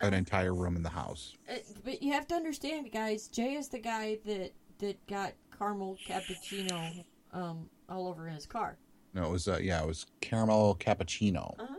an entire room in the house. Uh, but you have to understand, guys. Jay is the guy that that got caramel cappuccino um, all over his car. No, it was uh, yeah, it was caramel cappuccino Uh huh.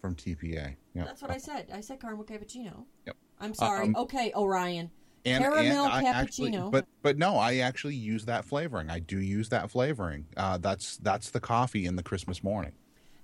from TPA. Yeah, That's what I said. I said caramel cappuccino. Yep. I'm sorry. um, okay, Orion. And, Caramel and I actually- cappuccino. but but no, I actually use that flavoring. I do use that flavoring. Uh, that's that's the coffee in the Christmas morning.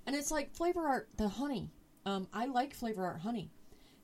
And it's like flavor art, the honey. Um, I like flavor art honey.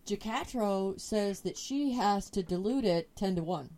Jacatro says that she has to dilute it ten to one,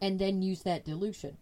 and then use that dilution. Um,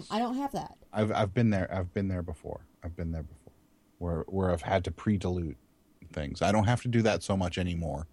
Yes. I don't have that. I've I've been there. I've been there before. I've been there before, where where I've had to pre-dilute things. I don't have to do that so much anymore,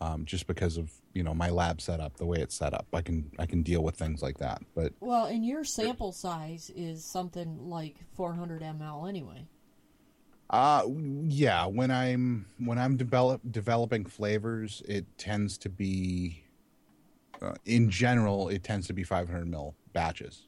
um, just because of you know my lab setup, the way it's set up. I can I can deal with things like that. But Well, and your sample size is something like 400 ml anyway. uh, yeah, when I'm when I'm develop developing flavors, it tends to be, uh, in general, it tends to be 500 ml batches.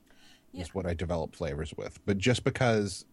Yeah. Is what I develop flavors with. But just because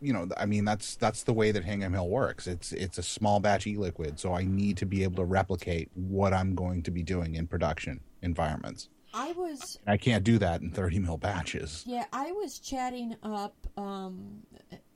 you know, I mean, that's that's the way that Hingham Hill works. It's it's a small batch e-liquid, so I need to be able to replicate what I'm going to be doing in production environments. I was I can't do that in 30 mil batches. yeah, I was chatting up um,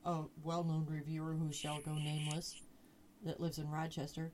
a well-known reviewer who shall go nameless that lives in Rochester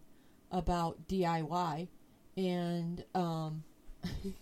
about DIY and um,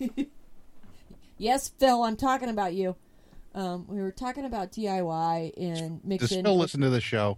yes, Phil, I'm talking about you. Um, we were talking about DIY and Does mixing. Phil listen to the show?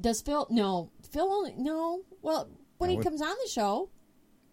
Does Phil? No, Phil only no. Well, when he comes on the show,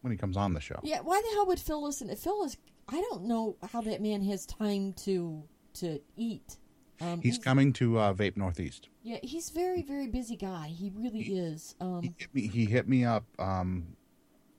When he comes on the show. yeah. Why the hell would Phil listen? Phil is. I don't know how that man has time to to eat. Um, He's coming to uh, Vape Northeast. Yeah, he's very very busy guy. He really is. He Um, hit me, he hit me up um,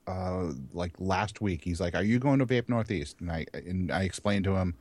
uh, like last week. He's like, "Are you going to Vape Northeast?" And I and I explained to him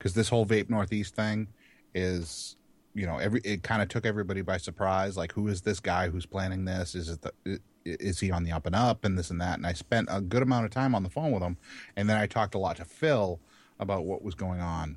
because this whole Vape Northeast thing is, you know, every it kind of took everybody by surprise. Like, who is this guy who's planning this? Is it the is he on the up and up and this and that? And I spent a good amount of time on the phone with him, and then I talked a lot to Phil about what was going on,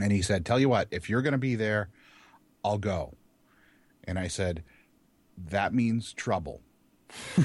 and he said, "Tell you what, if you're going to be there, I'll go." And I said, "That means trouble."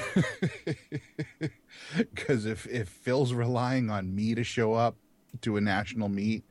Because if if Phil's relying on me to show up to a national meet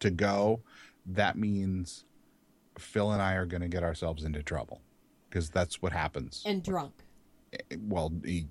to go, that means Phil and I are going to get ourselves into trouble. Because that's what happens. and drunk. Eh, eh, well, he,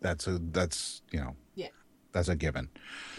that's a that's you know Yeah, that's a given,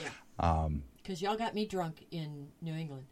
Yeah. Um. because y'all got me drunk in New England.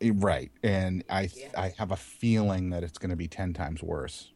Eh, right? And I Yeah. I have a feeling that it's going to be ten times worse.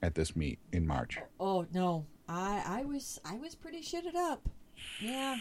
at this meet in March. Oh no, I I was I was pretty shitted up. Yeah,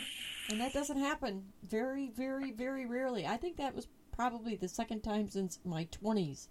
and that doesn't happen very very very rarely. I think that was probably the second time since my twenties.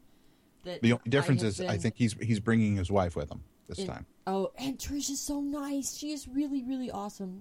That The only difference have is I think he's he's bringing his wife with him this in- time. Oh, and Trish is so nice. She is really really awesome.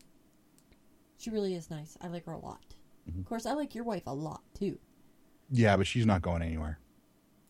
She really is nice. I like her a lot. Mm-hmm. Of course, I like your wife a lot too. Yeah, but she's not going anywhere.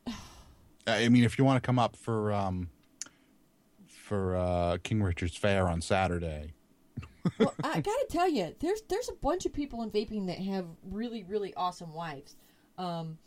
I mean, if you want to come up for um for uh King Richard's Faire on Saturday, well, I gotta tell you, there's there's a bunch of people in vaping that have really really awesome wives. Um,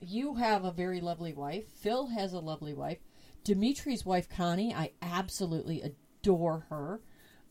you have a very lovely wife. Phil has a lovely wife. Dimitri's wife Connie, I absolutely adore her.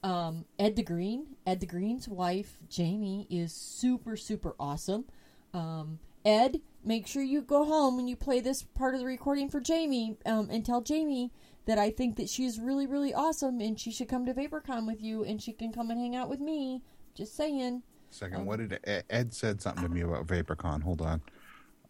Um, Ed the Green, Ed the Green's wife Jamie is super super awesome. Um, Ed, make sure you go home and you play this part of the recording for Jamie um, and tell Jamie that I think that she's really, really awesome and she should come to VaporCon with you and she can come and hang out with me. Just saying. second, what did Ed, Ed said something to me about VaporCon? Hold on.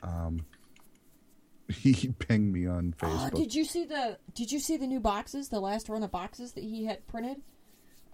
Um, he pinged me on Oh, Facebook. did you see the Did you see the new boxes? The last run of boxes that he had printed,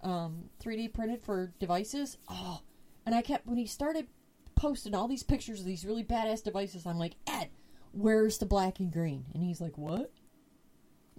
um, 3D printed for devices. Oh, and I kept when he started posting all these pictures of these really badass devices. I'm like, Ed, where's the black and green? And he's like, What?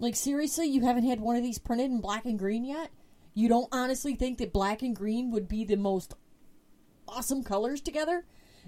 Like seriously, you haven't had one of these printed in black and green yet? You don't honestly think that black and green would be the most awesome colors together?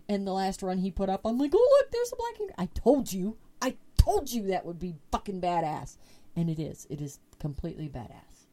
And the last run he put up, I'm like, oh look, there's a black and green. I told you, I told you that would be fucking badass, and it is. It is completely badass.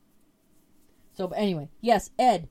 So, but anyway, yes, Ed,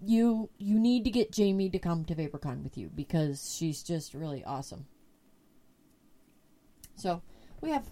you you need to get Jamie to come to VaporCon with you because she's just really awesome. So we have,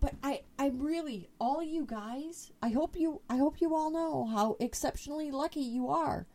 but I I really all you guys. I hope you I hope you all know how exceptionally lucky you are.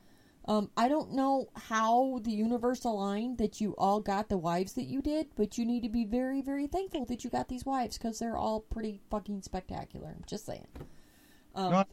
Um, I don't know how the universe aligned that you all got the wives that you did, but you need to be very, very thankful that you got these wives because they're all pretty fucking spectacular. I'm just saying. no,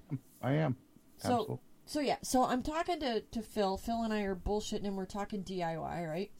I am. So, Absolutely. so yeah. So I'm talking to, to Phil. Phil and I are bullshitting, and we're talking DIY, right?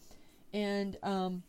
And um,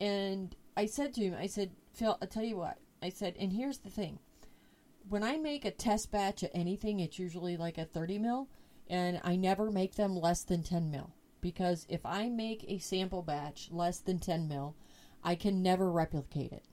and I said to him, I said, Phil, I'll tell you what. I said, and here's the thing. When I make a test batch of anything, it's usually like a 30 mil, and I never make them less than 10 mil because if I make a sample batch less than 10 mil, I can never replicate it.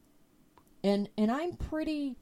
And and I'm pretty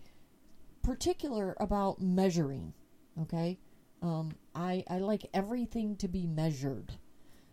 particular about measuring. Okay, um, I I like everything to be measured.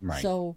Right. So,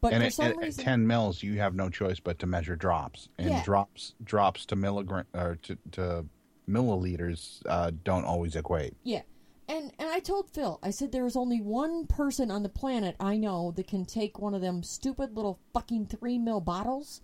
but and for at, some at- at 10 mils, you have no choice but to measure drops. And Yeah. drops drops to milligram or to, to milliliters uh, don't always equate. yeah. And and I told Phil, I said there is only one person on the planet I know that can take one of them stupid little fucking three mil bottles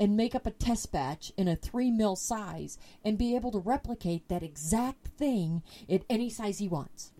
and make up a test batch in a three mil size and be able to replicate that exact thing at any size he wants.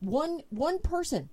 One one person.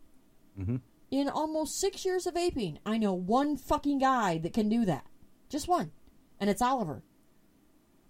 In almost six years of vaping, I know one fucking guy that can do that. Just one. And it's Oliver.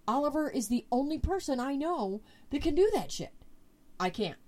Oliver is the only person I know that can do that shit. I can't.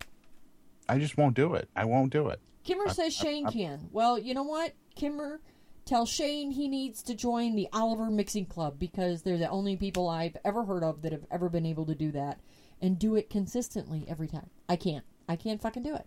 I just won't do it. I won't do it. Kimmer says Shane can. Well, you know what? Kimmer, tell Shane he needs to join the Oliver Mixing Club because they're the only people I've ever heard of that have ever been able to do that and do it consistently every time. I can't. I can't fucking do it.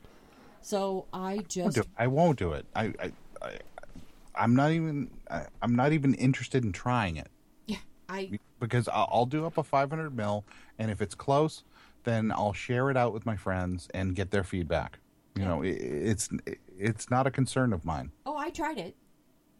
So I just. I won't do it. I, I, I I'm not even. I, I'm not even interested in trying it yeah, I because I'll, I'll do up a 500 mil, and if it's close, then I'll share it out with my friends and get their feedback. You know, it, it's it's not a concern of mine. Oh, I tried it.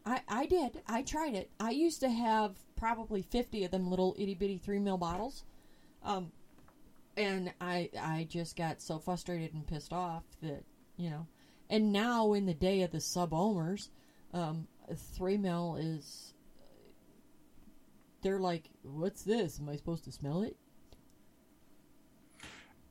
I I did. I tried it. I used to have probably fifty of them little itty bitty three mil bottles, um, and I I just got so frustrated and pissed off that you know, and now in the day of the sub ohmers, um, three mil is. They're like, "What's this? Am I supposed to smell it?"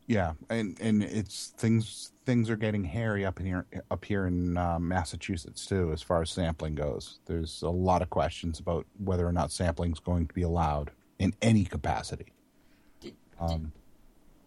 Yeah, and and it's things things are getting hairy up in here up here in uh, Massachusetts too, as far as sampling goes. There's a lot of questions about whether or not sampling is going to be allowed in any capacity. Did, Um,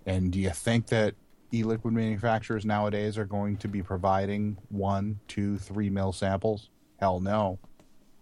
and do you think that e-liquid manufacturers nowadays are going to be providing one, two, three mil samples? Hell no.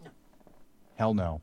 No. Hell no.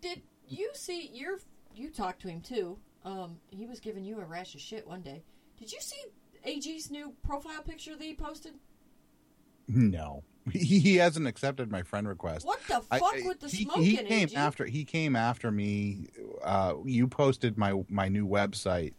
Did you see your? You talked to him too. Um, he was giving you a rash of shit one day. Did you see AG's new profile picture that he posted? No, he, hasn't accepted my friend request. What the fuck I- with the he, smoking, he came AG? after he came after me. Uh, you posted my my new website,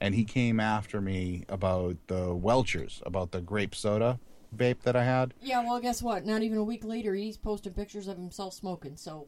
and he came after me about the Welchers, about the grape soda vape that I had. Yeah, well, guess what? Not even a week later, he's posting pictures of himself smoking. So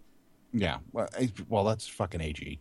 Yeah, well, I, well that's fucking Ag.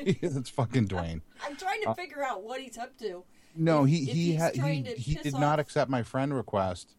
that's fucking Dwayne. I'm trying to figure out what he's up to. No, If- he if he ha- he, he did not accept my friend request.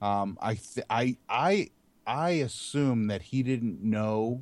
Um, I th- I I I assume that he didn't know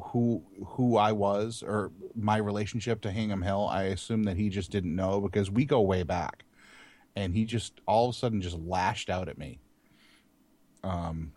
who who I was or my relationship to Hingham Hill. I assume that he just didn't know because we go way back, and he just all of a sudden just lashed out at me. Um,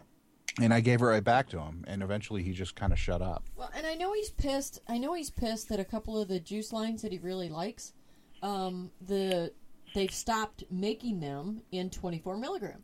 and I gave it right back to him, and eventually he just kind of shut up. Well, and I know he's pissed. I know he's pissed that a couple of the juice lines that he really likes, um, the they've stopped making them in 24 milligram,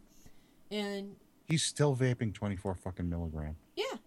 and He's still vaping twenty four fucking milligram. yeah,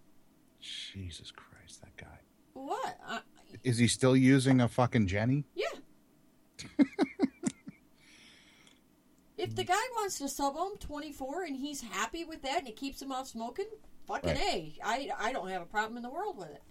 Jesus Christ. What? I, Is he still using a fucking Jenny? yeah. if the guy wants to sub ohm 24 and he's happy with that and it keeps him off smoking, fucking Right. a. I I don't have a problem in the world with it.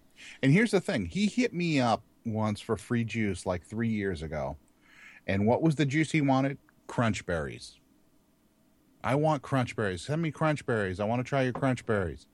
And here's the thing: he hit me up once for free juice like three years ago. And what was the juice he wanted? Crunch berries. I want crunch berries. Send me crunch berries. I want to try your crunch berries.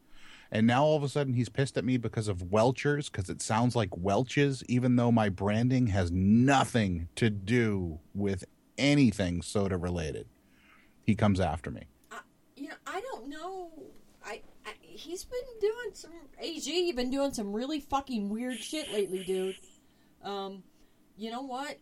And now all of a sudden he's pissed at me because of Welchers because it sounds like Welch's, even though my branding has nothing to do with anything soda related. He comes after me. you know, I don't know. I, I he's been doing some AG You've been doing some really fucking weird shit lately, dude. Um, you know what?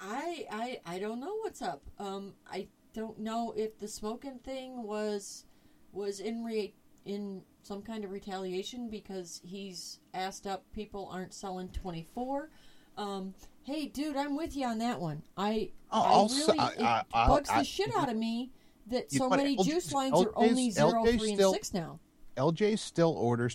I I I don't know what's up. Um, I don't know if the smoking thing was was in re in some kind of retaliation because he's asked up people aren't selling 24 um hey dude i'm with you on that one i I'll- i really I- it I- I'll- bugs I- the shit out of me that so many LJ juice lines are only 0 LJ 3 and 6 now LJ still orders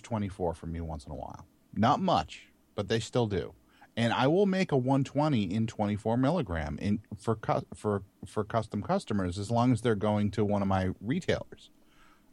24 from me once in a while. Not much, but they still do. And I will make a 120 in 24 milligram in for for for custom customers as long as they're going to one of my retailers.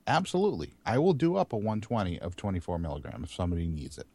Absolutely, I will do up a 120 of 24 milligram if somebody needs it.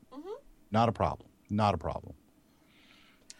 Not a problem. Not a problem.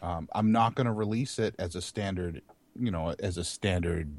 Um, I'm not going to release it as a standard, you know, as a standard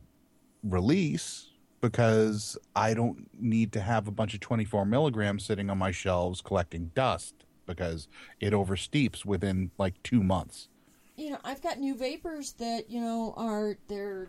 release because I don't need to have a bunch of 24 milligrams sitting on my shelves collecting dust because it oversteeps within like two months. you know i've got new vapors that you know are they're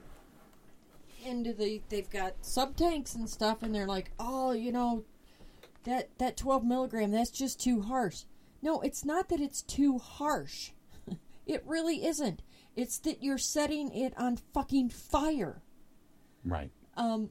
into the they've got sub tanks and stuff and they're like oh you know that that 12 milligram that's just too harsh. No it's not that it's too harsh. It really isn't. It's that you're setting it on fucking fire. Right. um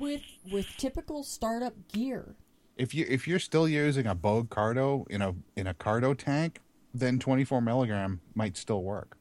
with with typical startup gear. If you if you're still using a Bogue Cardo in a in a carto tank, then 24 milligram might still work.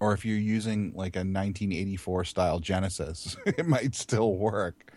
Or if you're using like a 1984 style Genesis, it might still work.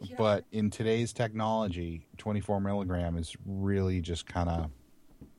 Yeah. But in today's technology, 24 milligram is really just kind of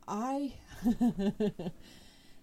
i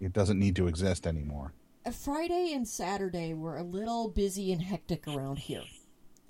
it doesn't need to exist anymore. Uh, Friday and Saturday were a little busy and hectic around here.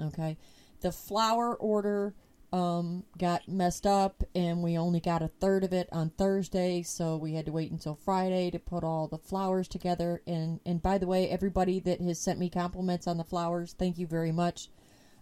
Okay, the flower order um, got messed up, and we only got a third of it on Thursday, so we had to wait until Friday to put all the flowers together. And and by the way, everybody that has sent me compliments on the flowers, thank you very much.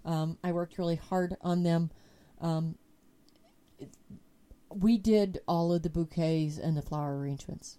Um, I worked really hard on them. Um, it- we did all of the bouquets and the flower arrangements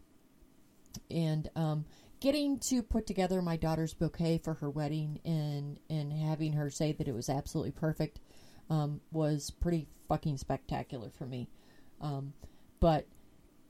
and um, getting to put together my daughter's bouquet for her wedding and and having her say that it was absolutely perfect um, was pretty fucking spectacular for me. Um, but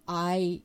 I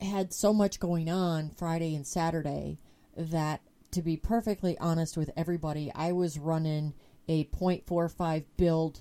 had so much going on Friday and Saturday that, to be perfectly honest with everybody, I was running a 0.45 build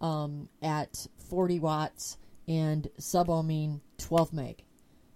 um, at 40 watts and sub-ohming 12 meg.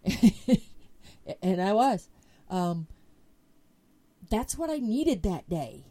and I was. Um, that's what I needed that day,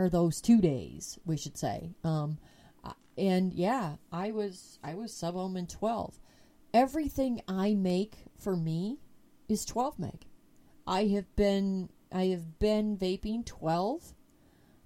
or those two days, we should say. Um, and yeah, I was I was sub in 12. Everything I make for me is 12 meg. I have been I have been vaping 12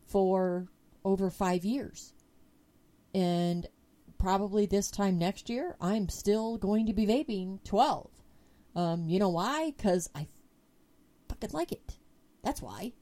for over 5 years. And probably this time next year, I'm still going to be vaping 12. Um, you know why? Cuz I fucking like it. That's why.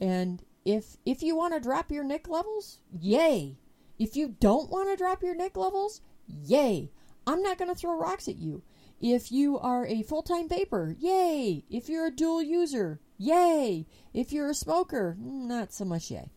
And if if you want to drop your nic levels, yay. If you don't want to drop your nic levels, yay. I'm not going to throw rocks at you. If you are a full time vapor, yay. If you're a dual user, yay. If you're a smoker, not so much yay.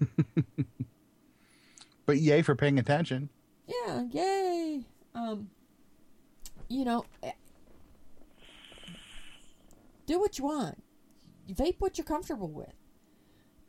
but yay for paying attention. Yeah, yay. Um, you know, eh, do what you want. Vape what you're comfortable with.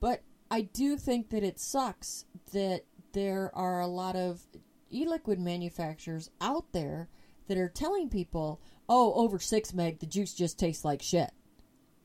But I do think that it sucks that there are a lot of e-liquid manufacturers out there that are telling people, "Oh, over 6 meg the juice just tastes like shit."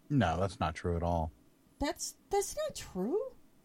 No, that's not true at all. That's that's not true.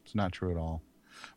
It's not true at all.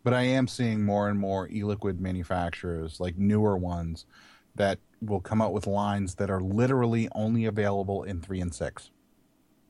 But I am seeing more and more e-liquid manufacturers, like newer ones, that will come out with lines that are literally only available in three and six.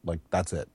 Like that's it.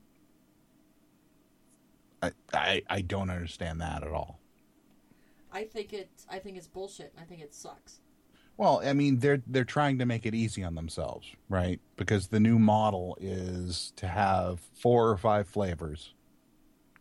I I, I don't understand that at all. I think it's I think it's bullshit. I think it sucks. Well, I mean, they're they're trying to make it easy on themselves, right? Because the new model is to have four or five flavors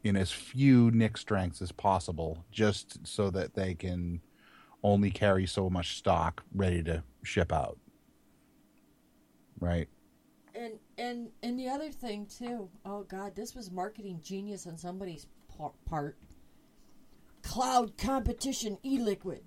in as few nic strengths as possible, just so that they can only carry so much stock ready to ship out. Right? And and and the other thing too. Oh god, this was marketing genius on somebody's part. Cloud competition e-liquid.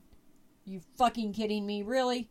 You fucking kidding me? Really?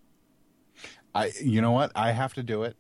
I you know what? I have to do it.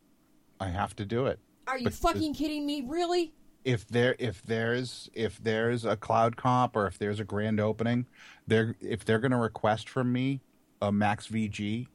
I have to do it. Are you but fucking kidding me? Really? If there if there's if there's a cloud comp or if there's a grand opening, they're if they're going to request from me a max VG,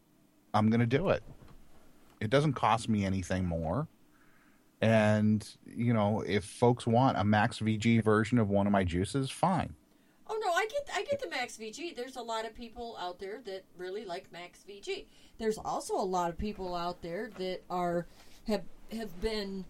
I'm going to do it. It doesn't cost me anything more. And you know, if folks want a max VG version of one of my juices, fine. Oh no, I get I get the Max VG. There's a lot of people out there that really like Max VG. There's also a lot of people out there that are have have been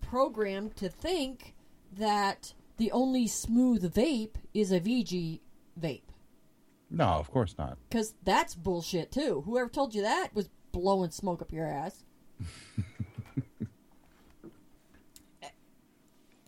programmed to think that the only smooth vape is a VG vape. No, of course not. Because that's bullshit too. Whoever told you that was blowing smoke up your ass.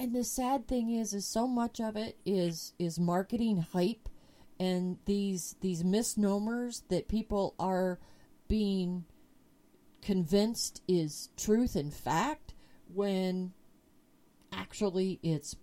and the sad thing is is so much of it is is marketing hype and these these misnomers that people are being convinced is truth and fact when actually it's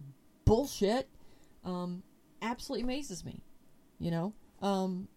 bullshit um, absolutely amazes me you know? Um,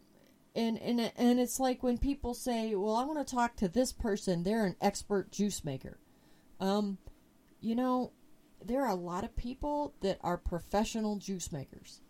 and and and it's like when people say well i want to talk to this person. They're an expert juice maker. Um, you know there are a lot of people that are professional juice makers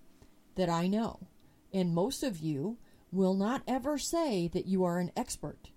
that I know. And most of you will not ever say that you are an expert.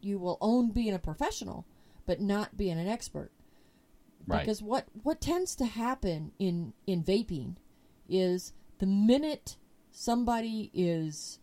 You will own being a professional, but not being an expert. Right. Because what, what tends to happen in, in vaping is the minute somebody is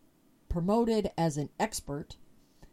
promoted as an expert,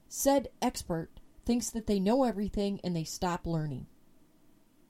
said expert thinks that they know everything and they stop learning.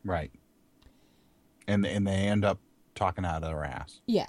Right. And and they end up talking out of their ass. Yeah.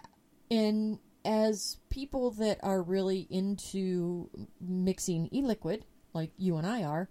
And as people that are really into mixing e-liquid, like you and I are,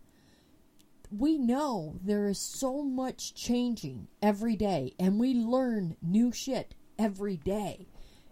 we know there is so much changing every day and we learn new shit every day.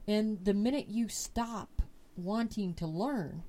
And the minute you stop wanting to learn,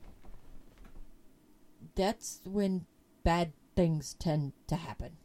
that's when bad things tend to happen.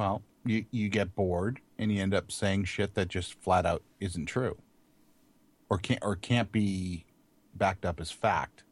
Well, you you get bored and you end up saying shit that just flat out isn't true, or can't or can't be backed up as fact,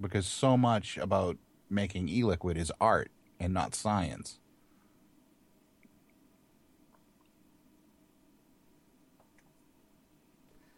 because so much about making e-liquid is art and not science.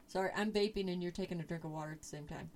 Sorry, I'm vaping and you're taking a drink of water at the same time.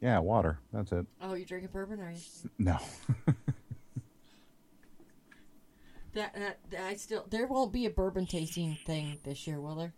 Yeah, water. That's it. Oh, you're drinking bourbon, are you? No. That, that, that I still there won't be a bourbon tasting thing this year, will there?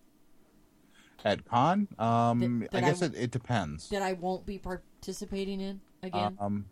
At con, um, That- I guess I- it, it depends. That I won't be participating in again. Um,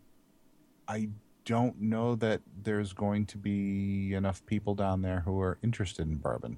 I don't know that there's going to be enough people down there who are interested in bourbon.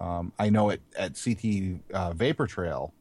Um, I know at at CT uh, Vapor Trail,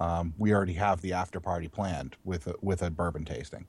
um, we already have the after party planned with a, with a bourbon tasting.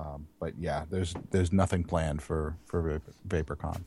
Um, but yeah, there's there's nothing planned for for VaporCon.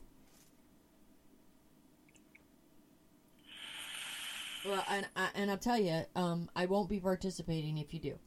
well, and and I'll tell you, um, I won't be participating if you do.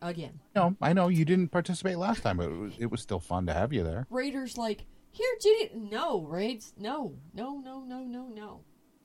Again, No, I know you didn't participate last time, but it was, it was still fun to have you there. Raiders like here, Judy. No, Raids. No, no, no, no, no, no,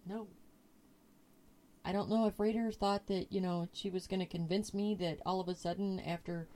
no. I don't know if Raiders thought that you know she was going to convince me that all of a sudden after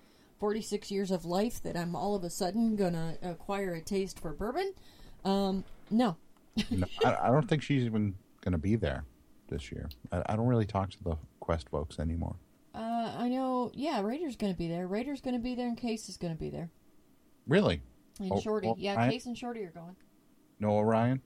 46 years of life that I'm all of a sudden going to acquire a taste for bourbon. Um, no, No, I, I don't think she's even going to be there this year. I, I don't really talk to the Quest folks anymore. uh, I know. Yeah, Raiders going to be there. Raiders going to be there, and Case is going to be there. Really? And Oh, Shorty, oh, yeah, I- Case and Shorty are going. No Orion?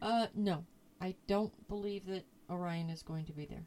Uh, no, I don't believe that Orion is going to be there.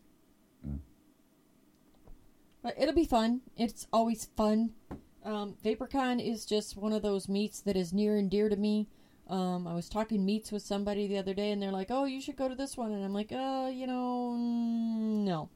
Mm. It'll be fun. It's always fun. Um, VaporCon is just one of those meets that is near and dear to me. Um, I was talking meets with somebody the other day, and they're like, "Oh, you should go to this one," and I'm like, "Uh, you know, no."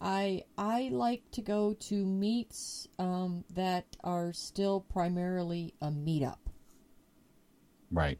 I I like to go to meets um, that are still primarily a meetup. Right.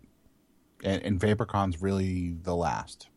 And, and VaporCon's really the last.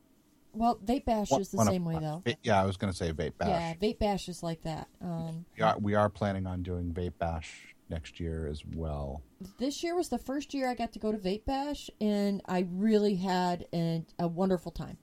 Well, Vape Bash One- is the one of- same way though. Yeah, I was going to say Vape Bash. Yeah, Vape Bash is like that. Um, We, are, we are planning on doing Vape Bash next year as well. this year was the first year I got to go to Vape Bash, and I really had an, a wonderful time.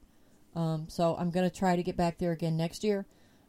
Um, so I'm going to try to get back there again next year.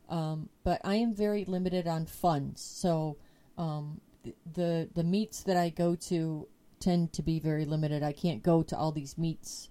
Um, but I am very limited on funds, so um, th- the the meets that I go to tend to be very limited. I can't go to all these meets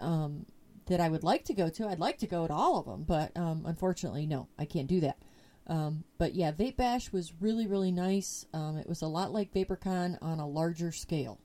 um, that I would like to go to. I'd like to go to all of them, but um, unfortunately, no, I can't do that. Um, but yeah, Vape Bash was really, really nice. Um, it was a lot like VaporCon on a larger scale.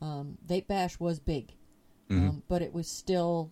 Um, Vape Bash was big, um, but it was still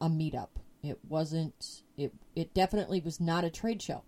a meetup. It wasn't. It it definitely was not a trade show.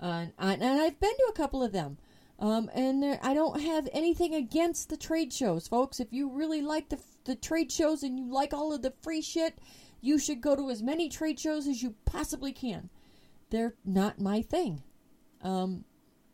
Uh, and, and I've been to a couple of them. Um, and there, I don't have anything against the trade shows, folks. If you really like the the trade shows and you like all of the free shit, you should go to as many trade shows as you possibly can. They're not my thing. Um,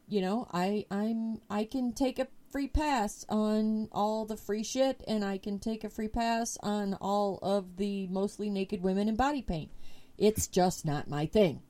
you know, I I'm I can take a free pass on all the free shit, and I can take a free pass on all of the mostly naked women in body paint. It's just not my thing.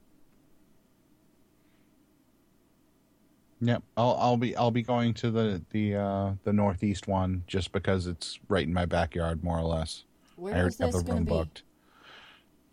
Yep, I'll I'll be I'll be going to the the uh, the northeast one just because it's right in my backyard, more or less. Where I already is have the going room be? booked.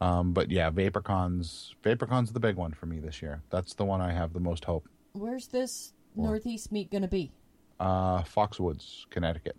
Um, but yeah, VaporCon's VaporCon's the big one for me this year. That's the one I have the most hope. Where's this Or- Northeast meet going to be? Uh, Foxwoods, Connecticut.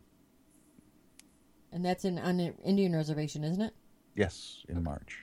And that's in on an Indian reservation, isn't it? Yes, in March.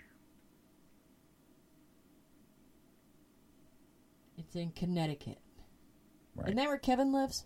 It's in Connecticut. Right. Isn't that where Kevin lives?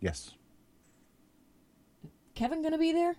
Yes, Kevin going to be there?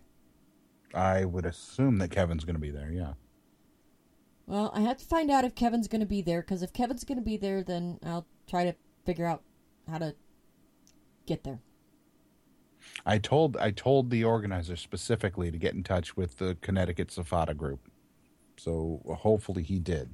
I would assume that Kevin's going to be there. Yeah. Well, I have to find out if Kevin's going to be there because if Kevin's going to be there, then I'll try to figure out how to get there. I told I told the organizer specifically to get in touch with the Connecticut CASAA group. So hopefully he did.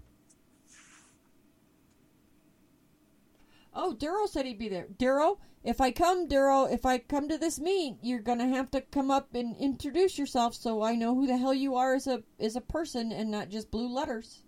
Oh, Duro said he'd be there. Duro, if I come, Duro, if I come to this meet, you're gonna have to come up and introduce yourself so I know who the hell you are as a as a person and not just blue letters.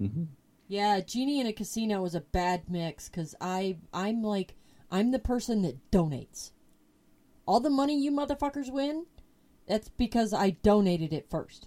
Mm-hmm. Yeah, Jeannie in a casino is a bad mix because I I'm like I'm the person that donates. All the money you motherfuckers win, that's because I donated it first.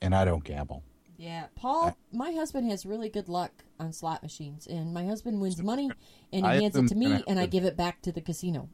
And I don't gamble. Yeah, Paul, my husband has really good luck on slot machines, and my husband wins money and he I hands it to me, and I give it back to the casino.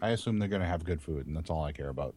I assume they're going to have good food, and that's all I care about.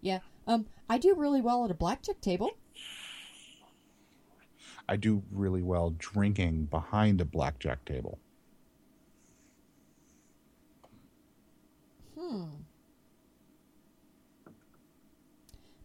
Yeah, um, I do really well at a blackjack table. I do really well drinking behind a blackjack table. Hmm.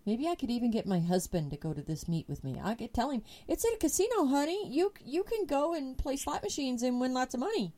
Maybe I could even get my husband to go to this meet with me. I could tell him it's at a casino, honey. You you can go and play slot machines and win lots of money,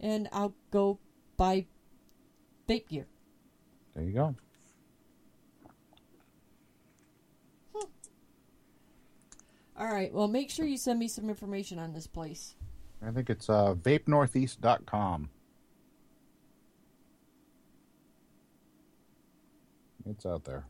and I'll go buy vape gear. There you go. All right. Well, make sure you send me some information on this place. I think it's uh, vapenortheast.com. It's out there.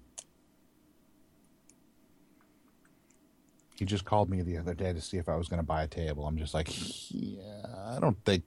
He just called me the other day to see if I was going to buy a table. I'm just like, yeah, I don't think,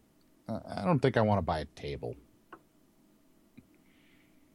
I don't think I want to buy a table.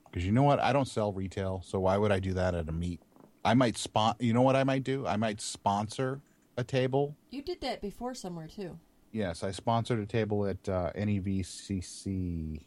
Because you know what? I don't sell retail, so why would I do that at a meet? I might spon. You know what I might do? I might sponsor a table You did that before somewhere too. Yes, I sponsored a table at uh, NEVCC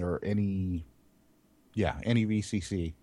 or any, yeah, NEVCC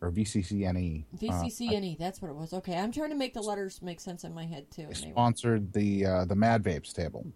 or VCCNE. Uh, VCCNE, that's what it was. Okay, I'm trying to make the letters make sense in my head too. Sponsored the uh, the Mad Vapes table,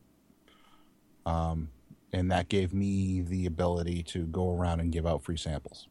um, and that gave me the ability to go around and give out free samples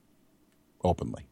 openly.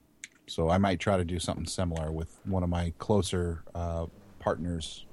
So I might try to do something similar with one of my closer uh, partners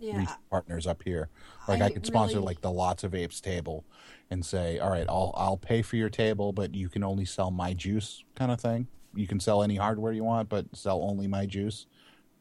Yeah, partners up here. Like I, I could sponsor really- like the Lots of Apes table and say, "All right, I'll I'll pay for your table, but you can only sell my juice," kind of thing. You can sell any hardware you want, but sell only my juice,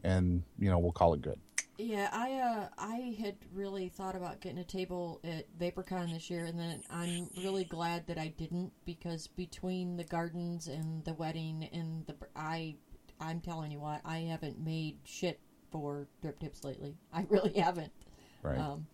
and you know we'll call it good. Yeah, I uh I had really thought about getting a table at VaporCon this year, and then I'm really glad that I didn't because between the gardens and the wedding and the I I'm telling you what I haven't made shit for drip tips lately. I really haven't. Right? Um,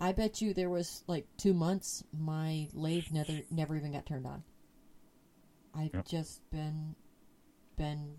I bet you there was like two months my lathe never never even got turned on. I've Yep. just been been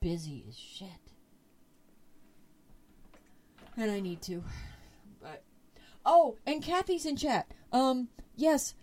busy as shit, and I need to. But oh, and Kathy's in chat. Um, yes,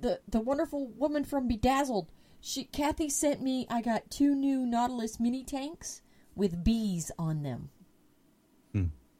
the the wonderful woman from Bedazzled. She Kathy sent me. I got two new Nautilus mini tanks with bees on them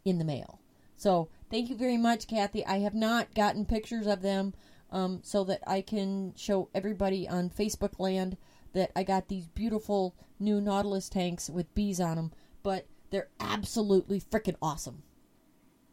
in the mail. So thank you very much, Kathy. I have not gotten pictures of them um, so that I can show everybody on Facebook land that I got these beautiful new Nautilus tanks with bees on them. But they're absolutely freaking awesome.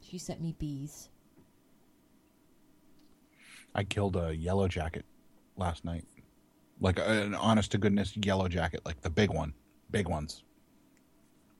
She sent me bees. I killed a yellow jacket last night, like uh, an honest to goodness yellow jacket, like the big one, big ones.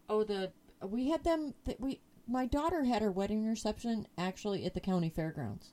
Oh, the we had them. That we my daughter had her wedding reception actually at the county fairgrounds,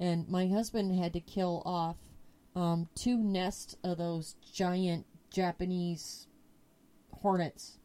and my husband had to kill off um, two nests of those giant Japanese hornets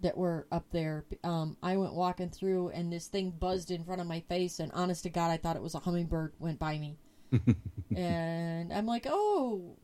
that were up there. Um, I went walking through, and this thing buzzed in front of my face, and honest to God, I thought it was a hummingbird went by me, and I'm like, "Oh,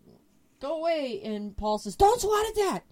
go away!" And Paul says, "Don't swat at that."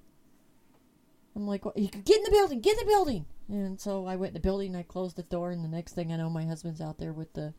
I'm like, well, you could get in the building, get in the building. And so I went in the building, I closed the door, and the next thing I know, my husband's out there with the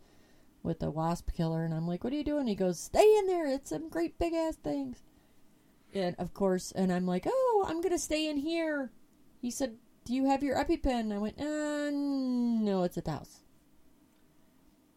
with the wasp killer, and I'm like, what are you doing? He goes, stay in there. It's some great big ass things. And of course, and I'm like, oh, I'm gonna stay in here. He said, do you have your EpiPen? I went, uh, no, it's at the house.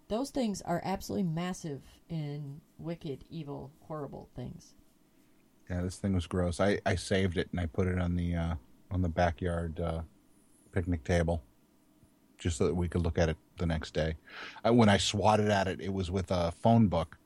Those things are absolutely massive and wicked, evil, horrible things. Yeah, this thing was gross. I, I saved it and I put it on the uh, on the backyard uh, picnic table, just so that we could look at it the next day. I, when I swatted at it, it was with a phone book,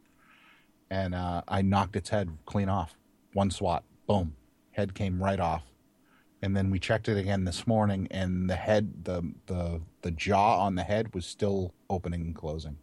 and uh, I knocked its head clean off. One swat, boom, head came right off. And then we checked it again this morning, and the head, the the the jaw on the head was still opening and closing,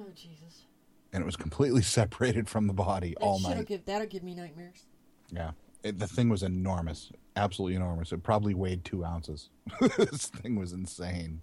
Oh Jesus! and it was completely separated from the body That all night. Give, that'll give me nightmares. Yeah, it, the thing was enormous, absolutely enormous. It probably weighed two ounces. this thing was insane.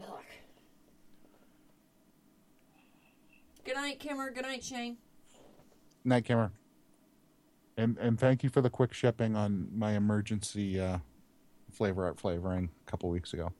Look. Good night, Kimmer. Good night, Shane. Night, camera. And and thank you for the quick shipping on my emergency uh, flavor art flavoring a couple weeks ago.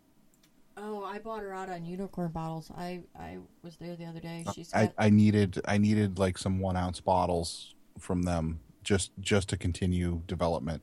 Oh, I bought her out on unicorn bottles. I I was there the other day. She's I, got I needed I needed like some one ounce bottles from them just just to continue development.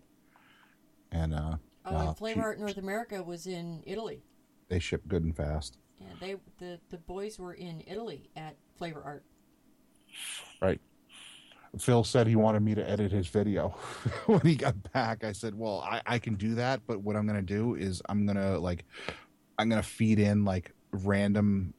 And uh, oh, uh, and Flavor she- Art North America was in Italy. they ship good and fast. Yeah, they the the boys were in Italy at Flavor Art. Right. Phil said he wanted me to edit his video when he got back. I said, "Well, I, I can do that, but what I'm going to do is I'm going to like I'm going to feed in like random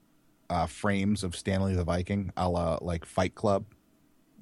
uh, frames of Stanley the Viking, a la like Fight Club.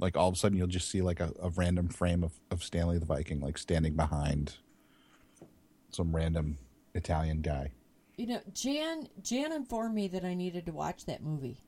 Like all of a sudden, you'll just see like a, a random frame of, of Stanley the Viking, like standing behind some random Italian guy. You know, Jan Jan informed me that I needed to watch that movie.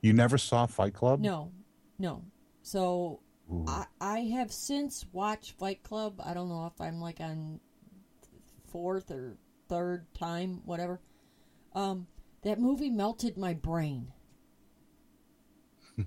You never saw Fight Club? No, no. So I I have since watched Fight Club. I don't know if I'm like on fourth or third time, whatever. Um, that movie melted my brain.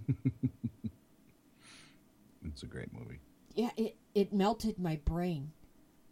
It's a great movie. Yeah, it it melted my brain.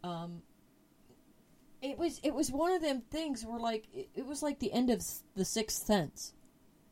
Um, it was it was one of them things where like it, it was like the end of the Sixth Sense.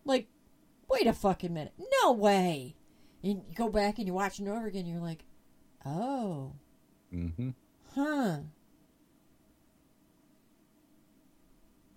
Like, wait a fucking minute, no way. And you go back and you watch it over again. You're like, oh, Mm-hmm. huh.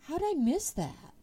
How'd I miss that?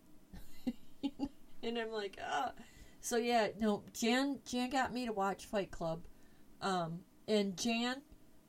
and I'm like, ah. So yeah, no, Jan Jan got me to watch Fight Club. Um, and Jan,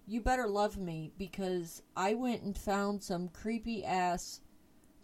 you better love me because I went and found some creepy ass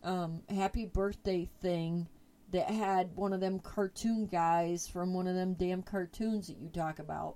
um, happy birthday thing that had one of them cartoon guys from one of them damn cartoons that you talk about.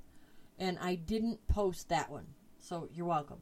And I didn't post that one. So you're welcome.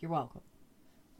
You're welcome.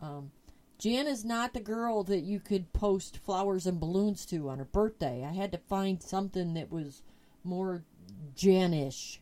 Um, Jan is not the girl that you could post flowers and balloons to on her birthday. I had to find something that was more Janish.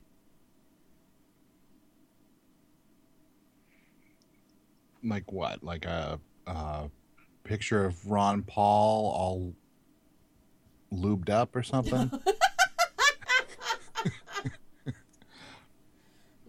Like what? Like a, a picture of Ron Paul all lubed up or something?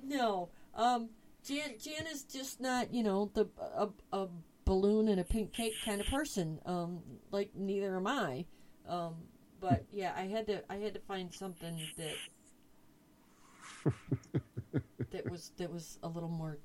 No, um, Jan Jan is just not you know the a, a balloon and a pink cake kind of person. Um, like neither am I. Um, but yeah, I had to I had to find something that that was that was a little more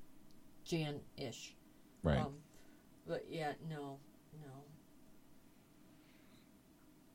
Jan ish. right. Um, but yeah, no, no.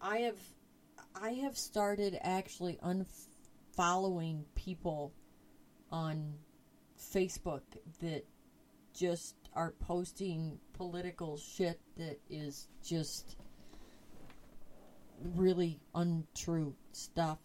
I have, I have started actually unfollowing people on Facebook that just are posting political shit that is just really untrue stuff.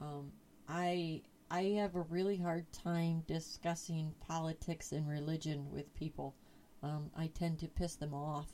Um, I I have a really hard time discussing politics and religion with people. Um, I tend to piss them off.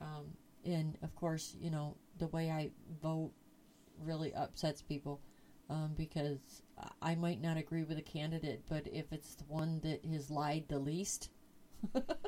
Um, and of course, you know, the way I vote really upsets people um, because I might not agree with a candidate, but if it's the one that has lied the least,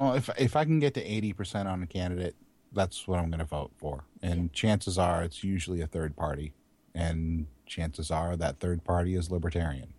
Well, if if I can get to eighty percent on a candidate, that's what I'm going to vote for. And chances are, it's usually a third party, and chances are that third party is libertarian.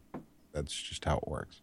That's just how it works.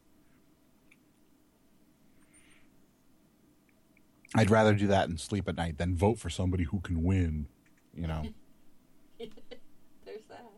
I'd rather do that and sleep at night than vote for somebody who can win. You know, there's that.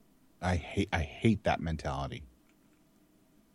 I hate I hate that mentality.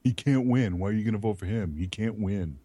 He can't win. Why are you going to vote for him? He can't win.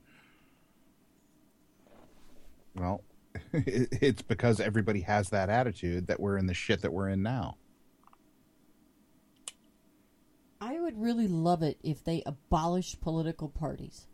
Well, it's because everybody has that attitude that we're in the shit that we're in now. I would really love it if they abolished political parties.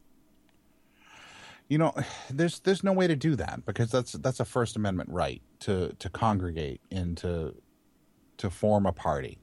You know, there's there's no way to do that because that's that's a First Amendment right to to congregate and to to form a party.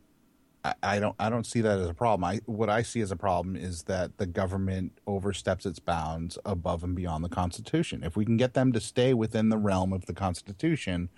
I, don't I don't see that as a problem. I what I see as a problem is that the government oversteps its bounds above and beyond the Constitution. If we can get them to stay within the realm of the Constitution,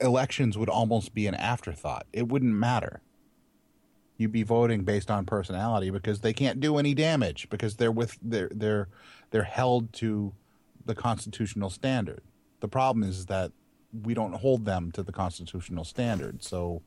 elections would almost be an afterthought. It wouldn't matter. You'd be voting based on personality because they can't do any damage because they're with they're they're they're held to the constitutional standard. The problem is that we don't hold them to the constitutional standard, so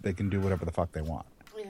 they can do whatever the fuck they want. Yeah.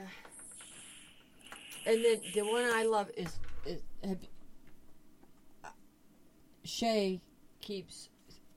And then the one I love is, is have, uh, Shay keeps.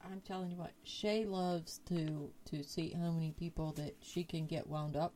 I'm telling you what, Shay loves to to see how many people that she can get wound up.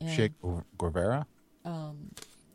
And, Che Guevara? um,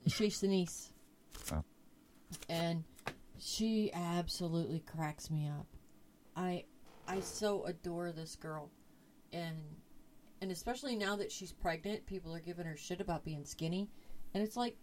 Shay Sinise. And she absolutely cracks me up. I I so adore this girl, and and especially now that she's pregnant, people are giving her shit about being skinny, and it's like,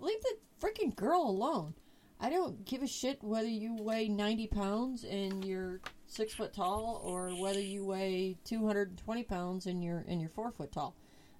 leave the freaking girl alone. I don't give a shit whether you weigh ninety pounds and you're six foot tall, or whether you weigh two hundred and twenty pounds and you're and you're four foot tall.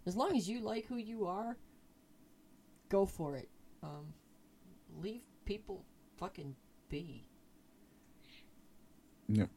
As long as you like who you are, go for it. Um, leave people fucking be. Yep.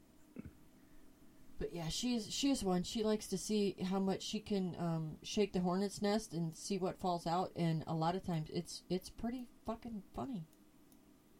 But yeah, she is she is one. She likes to see how much she can um, shake the hornet's nest and see what falls out. And a lot of times, it's it's pretty fucking funny.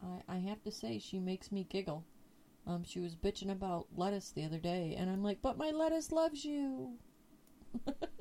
I I have to say, she makes me giggle. Um, she was bitching about lettuce the other day, and I'm like, but my lettuce loves you.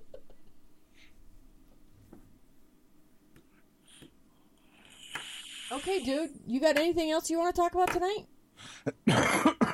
okay, dude, you got anything else you want to talk about tonight?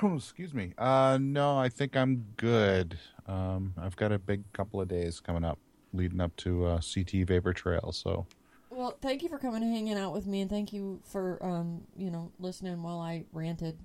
Excuse me. Uh, no, I think I'm good. Um, I've got a big couple of days coming up, leading up to uh, CT Vapor Trail. So, Well, thank you for coming and hanging out with me, and thank you for um, you know listening while I ranted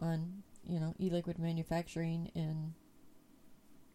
on you know e-liquid manufacturing and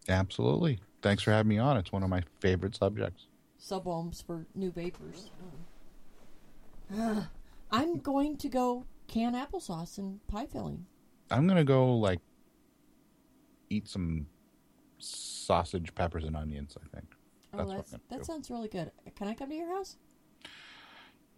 absolutely. Thanks for having me on. It's one of my favorite subjects. sub ohms for new vapors. Um, I'm going to go can applesauce and pie filling. I'm gonna go like eat some sausage, peppers, and onions. I think Oh, That's what that's, that do. sounds really good. Can I come to your house?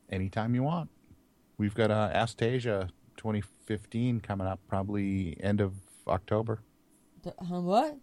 anytime you want. We've got uh, Astasia 2015 coming up, probably end of October. The, what?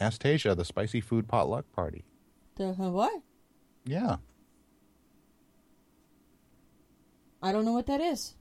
Astasia, the spicy food potluck party. The what? Yeah, I don't know what that is.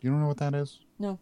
you don't know what that is? No.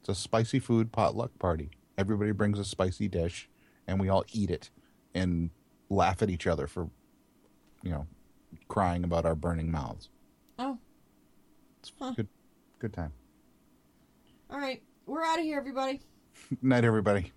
It's a spicy food potluck party. Everybody brings a spicy dish, and we all eat it and laugh at each other for, you know, crying about our burning mouths. Oh, It's Huh. good, good time. all right. We're out of here, everybody. Night, everybody.